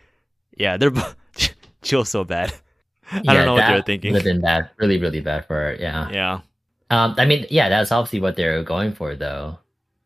yeah, they're both Juul's so bad. I Yeah, don't know what they're thinking. Would have been bad, really, really bad for her. Yeah. Yeah. Um, I mean, yeah, that's obviously what they're going for, though.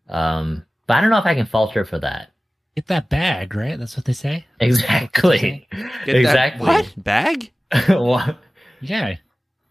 Um, but I don't know if I can falter for that. Get that bag, right? That's what they say. Exactly. Get that- exactly. what bag? What? Yeah.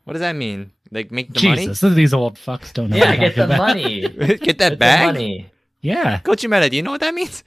What does that mean? Like make the money. Jesus, these old fucks don't know. Yeah, get the about. money. money? Get that Get the bag. money. Yeah. Gochu Meta, do you know what that means?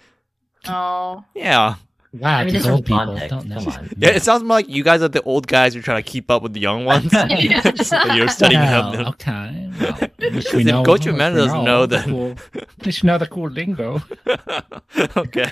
Oh. Yeah. Wow, I mean, these there's old people don't know. Come on. Yeah, it sounds more like you guys are the old guys who are trying to keep up with the young ones. You're studying Well, them. okay. Well, at least Because we if know- Gochu we Amanda doesn't know, the then cool- At least you know the cool lingo. okay.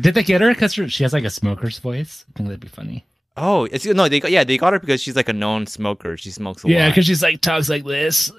Did they get her because she has like a smoker's voice? I think that'd be funny. Oh, it's no, they got yeah, they got her because she's like a known smoker. She smokes a Yeah, lot. because she's like talks like this.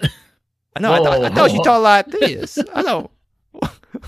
no, I thought, I thought she talked like this. I know.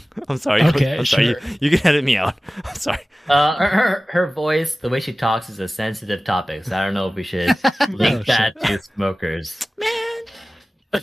I'm sorry. Okay, I'm sorry. sure. You, you can edit me out. I'm sorry. Uh, her, her her voice, the way she talks, is a sensitive topic. So I don't know if we should link Oh, that to smokers. Man,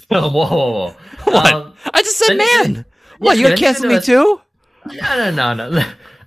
whoa, whoa, whoa! What? Um, I just said let me- man. What? You Yeah, gonna me cancel me a- too? no, no, no, no.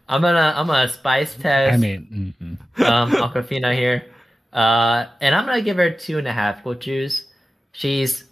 I'm gonna I'm gonna spice test. I mean, mm-mm. um, Awkwafina here, uh, and I'm gonna give her two and a half gochus. She's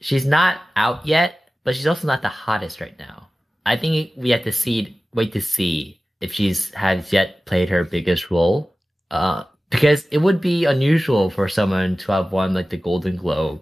she's not out yet, but she's also not the hottest right now. I think we have to see wait to see if she's has yet played her biggest role, uh, because it would be unusual for someone to have won like the Golden Globe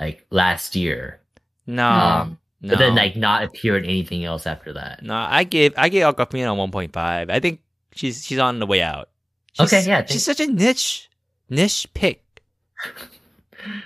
like last year, No, Um, no. but then like not appear in anything else after that. no. I gave I gave Awkwafina a 1.5. I think she's she's on the way out. She's, Okay, yeah, She's such a niche niche pick.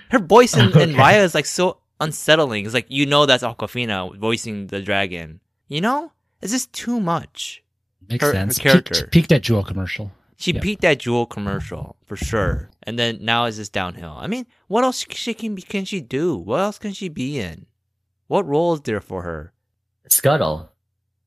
Her voice in, in Okay. Raya is like so unsettling. It's like you know that's Awkwafina voicing the dragon. You know, is this too much. makes Her- her sense. character. Peaked, peaked at Juul commercial. She Yep. peaked that Juul commercial for sure, and then now is this downhill. I mean, what else she can can she do? What else can she be in? What role is there for her? Scuttle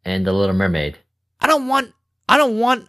and the Little Mermaid. I don't want. I don't want.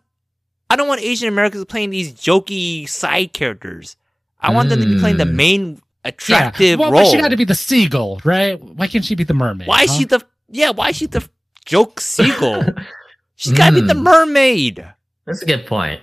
I don't want Asian Americans playing these jokey side characters. I want them to be playing the Mm. main attractive yeah. Well, role. why she got to be the seagull, right? Why can't she be the mermaid? Why is huh? she the yeah? Why is she the joke seagull? She's got to be the Mm. mermaid. That's a good point.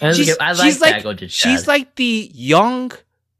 That's She's, good- I like she's like she's like the young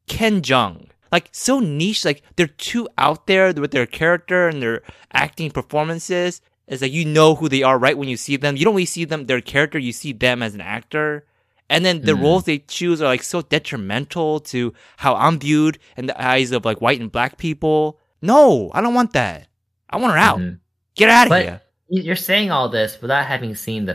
Ken Jeong. Like so niche. Like they're too out there with their character and their acting performances. It's like you know who they are right when you see them. You don't really see them their character. You see them as an actor. And then the Mm. roles they choose are like so detrimental to how I'm viewed in the eyes of like white and black people. No, I don't want that. I want her out. Mhm. Get out of But here. you're saying all this without having seen the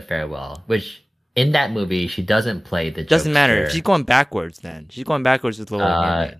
farewell, which in that movie she doesn't play the. Doesn't matter. She's going backwards then. She's going backwards with Little Uh, Mermaid.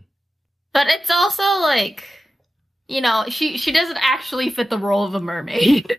But it's also like, you know, she she doesn't actually fit the role of a mermaid.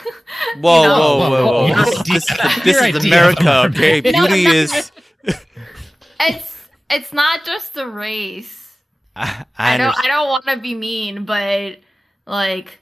Whoa, you know? whoa, whoa, whoa! Your This, this, this is America, okay? mermaid. No, Beauty no. is. it's it's not just the race. I, I, I, don't. I don't want to be mean, but like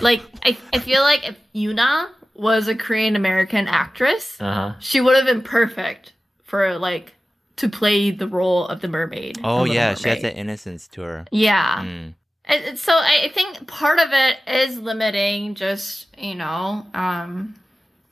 like I I feel like if Yuna was a Korean American actress, Uh-huh. she would have been perfect for like to play the role of the mermaid. Oh of Little yeah, she has Mermaid. that innocence to her. Yeah. Mm. It- it- so I I think part of it is limiting just, you know, um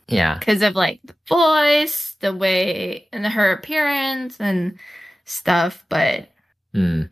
Yeah. because of like the voice, the way and her appearance and stuff, but Hmm.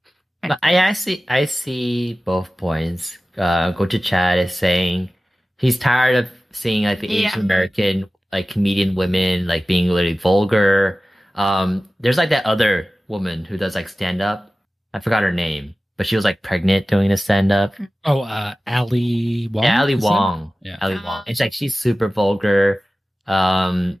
But I, I see. I see both points. Uh, Gochu Chad is saying he's tired of seeing like the Yeah. Asian American like comedian women like being literally vulgar. Um, there's like that other woman who does like stand up. I forgot her name, but she was like pregnant doing the stand up. Oh, uh, Ali Wong. Yeah, Ali is Wong. Yeah. Ali Ah. Wong. It's like she's super vulgar. Um,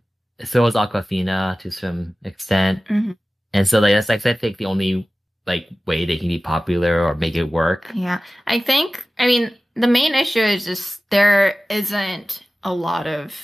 so is Awkwafina to some extent. Mhm. And so like that's like I think the only like way they can be popular or make it work. Yeah. I think, I mean, the main issue is just there isn't a lot of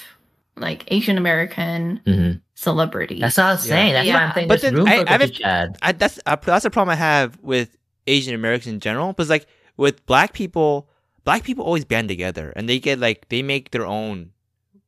like Asian American hmm celebrities. That's what I was saying. That's why Yeah. I'm saying But there's then room I- for I haven't- I, that's uh, that's the problem I have with Asian Americans in general. Because like with black people, black people always band together and they get like they make their own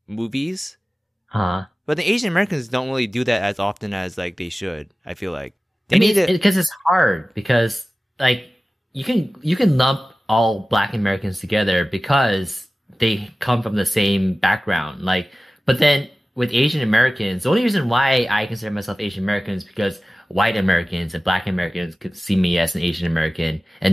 movies. Huh? But the Asian Americans don't really do that as often as like they should. I feel like they I mean, need to. because it's hard because like you can you can lump all Black Americans together because they come from the same background. Like, but then with Asian Americans, the only reason why I consider myself Asian American is because white Americans and Black Americans could see me as an Asian American and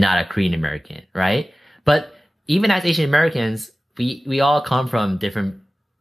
not a Korean American, right? But even as Asian Americans, we we all come from different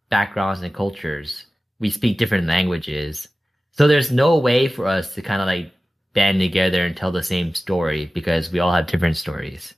backgrounds and cultures. We speak different languages. So there's no way for us to kind of like band together and tell the same story because we all have different stories.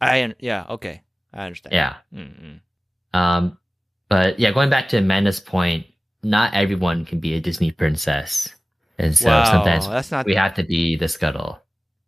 I yeah okay I understand. Yeah. Mm-mm. Um, but yeah, going back to Amanda's point, not everyone can be a Disney princess. And so wow, sometimes that's not we have to be the scuttle.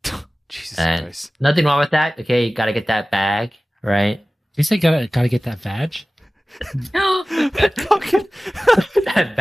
Jesus and- Christ. Nothing wrong with that. Okay. Got to get that bag, right? You say gotta gotta get that badge. no, that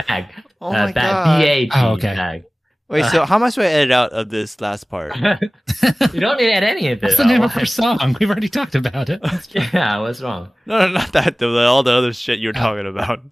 bag. oh uh, my bag. god. B-A-G Oh, okay. bag. Wait, so how much do I edit out of this last part? you don't need to add any of it. That's the name of Why? our song. We've already talked about it. Yeah, what's wrong? No, no, not that. The, all the other shit you're Oh. talking about.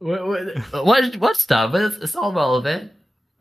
What, what, what, what stuff? It's, it's all relevant.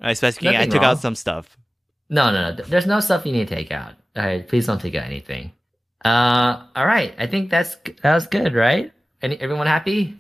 I specifically, I Nothing took wrong. out some stuff. No, no, no. There's no stuff you need to take out. All right, please don't take out anything. Uh, all right. I think that's that was good, right? Any, everyone happy?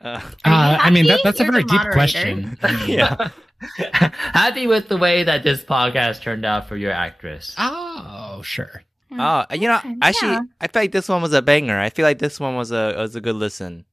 Uh, Are you Uh, I mean, that, that's a You're very deep question. yeah. happy with the way that this podcast turned out for your actress. Oh, sure. Oh, uh, you know, Okay, actually, yeah. I feel like this one was a banger. I feel like this one was a was a good listen.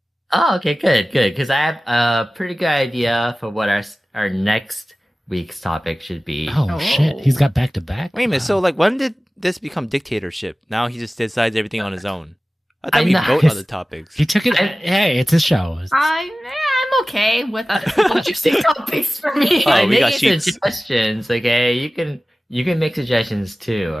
Oh, okay, good, good. Because I have a pretty good idea for what our our next week's topic should be. Oh, Oh. shit. He's got back to back. Wait a minute. So, like, when did this become dictatorship? Now he just decides everything on his own. I thought I we know. vote on the topics. he took it. I- hey, it's a show. I'm, I'm okay with other people choosing topics for me. Oh, By we got making sheets. suggestions, okay? You can you can make suggestions too, all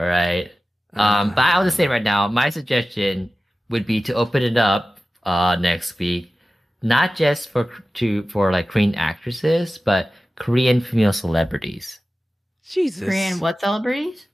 right? Um, but I'll just say right now, my suggestion would be to open it up uh next week, not just for to for like Korean actresses, but Korean female celebrities, Jesus. Korean what celebrities?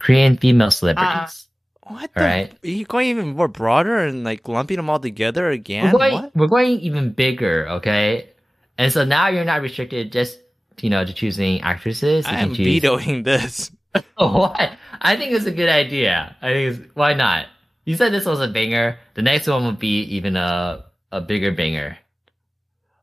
Korean female celebrities. What? The, right. Are you going even more broader and like lumping them all together again? we're going What? we're going even bigger, okay? And so now you're not restricted just you know to choosing actresses. You I am choose vetoing this. Oh, what? I think it's a good idea. I think it's, why not? You said this was a banger. The next one would be even a a bigger banger.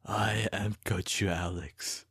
I am Gochu Alex,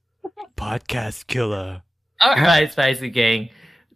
podcast killer. All right, Spicy Gang.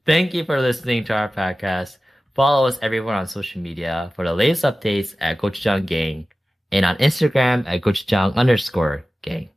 Thank you for listening to our podcast. Follow us everywhere on social media for the latest updates at Gochujang Gang and on Instagram at Gochujang underscore gang.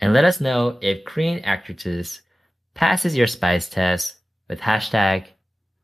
And let us know if Korean actresses passes your spice test with hashtag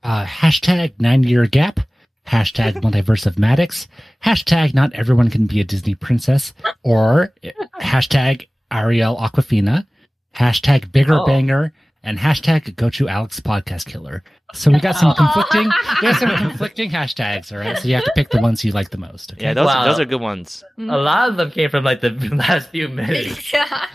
Uh, hashtag nine year gap. Hashtag multiverse of Maddux. Hashtag not everyone can be a Disney princess. Or hashtag Ariel Awkwafina. Hashtag bigger Oh. banger. And hashtag Gochu Alex podcast killer. So we got some conflicting, we got some conflicting hashtags. All right. So you have to pick the ones you like the most. Okay? Yeah, those Wow. those are good ones. a lot of them came from like the last few minutes. yeah.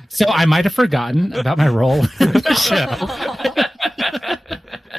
So I might have forgotten about my role in the show.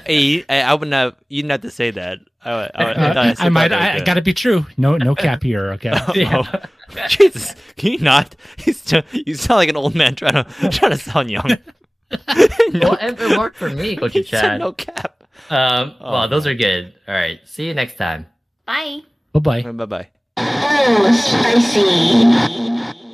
Hey, I, I wouldn't have. You didn't have to say that. I, I, I, Uh, I, said might. I, I got to be true. No, no cap here. Okay. Yeah. Oh, Jesus, can you not? He's t- you sound like an old man trying to trying to sound young. no, well, it, it worked for me, Gochu he said Chad. no cap. Um, Oh, well, those are good. All right. See you next time. Bye. Bye bye. Bye bye. Oh, spicy.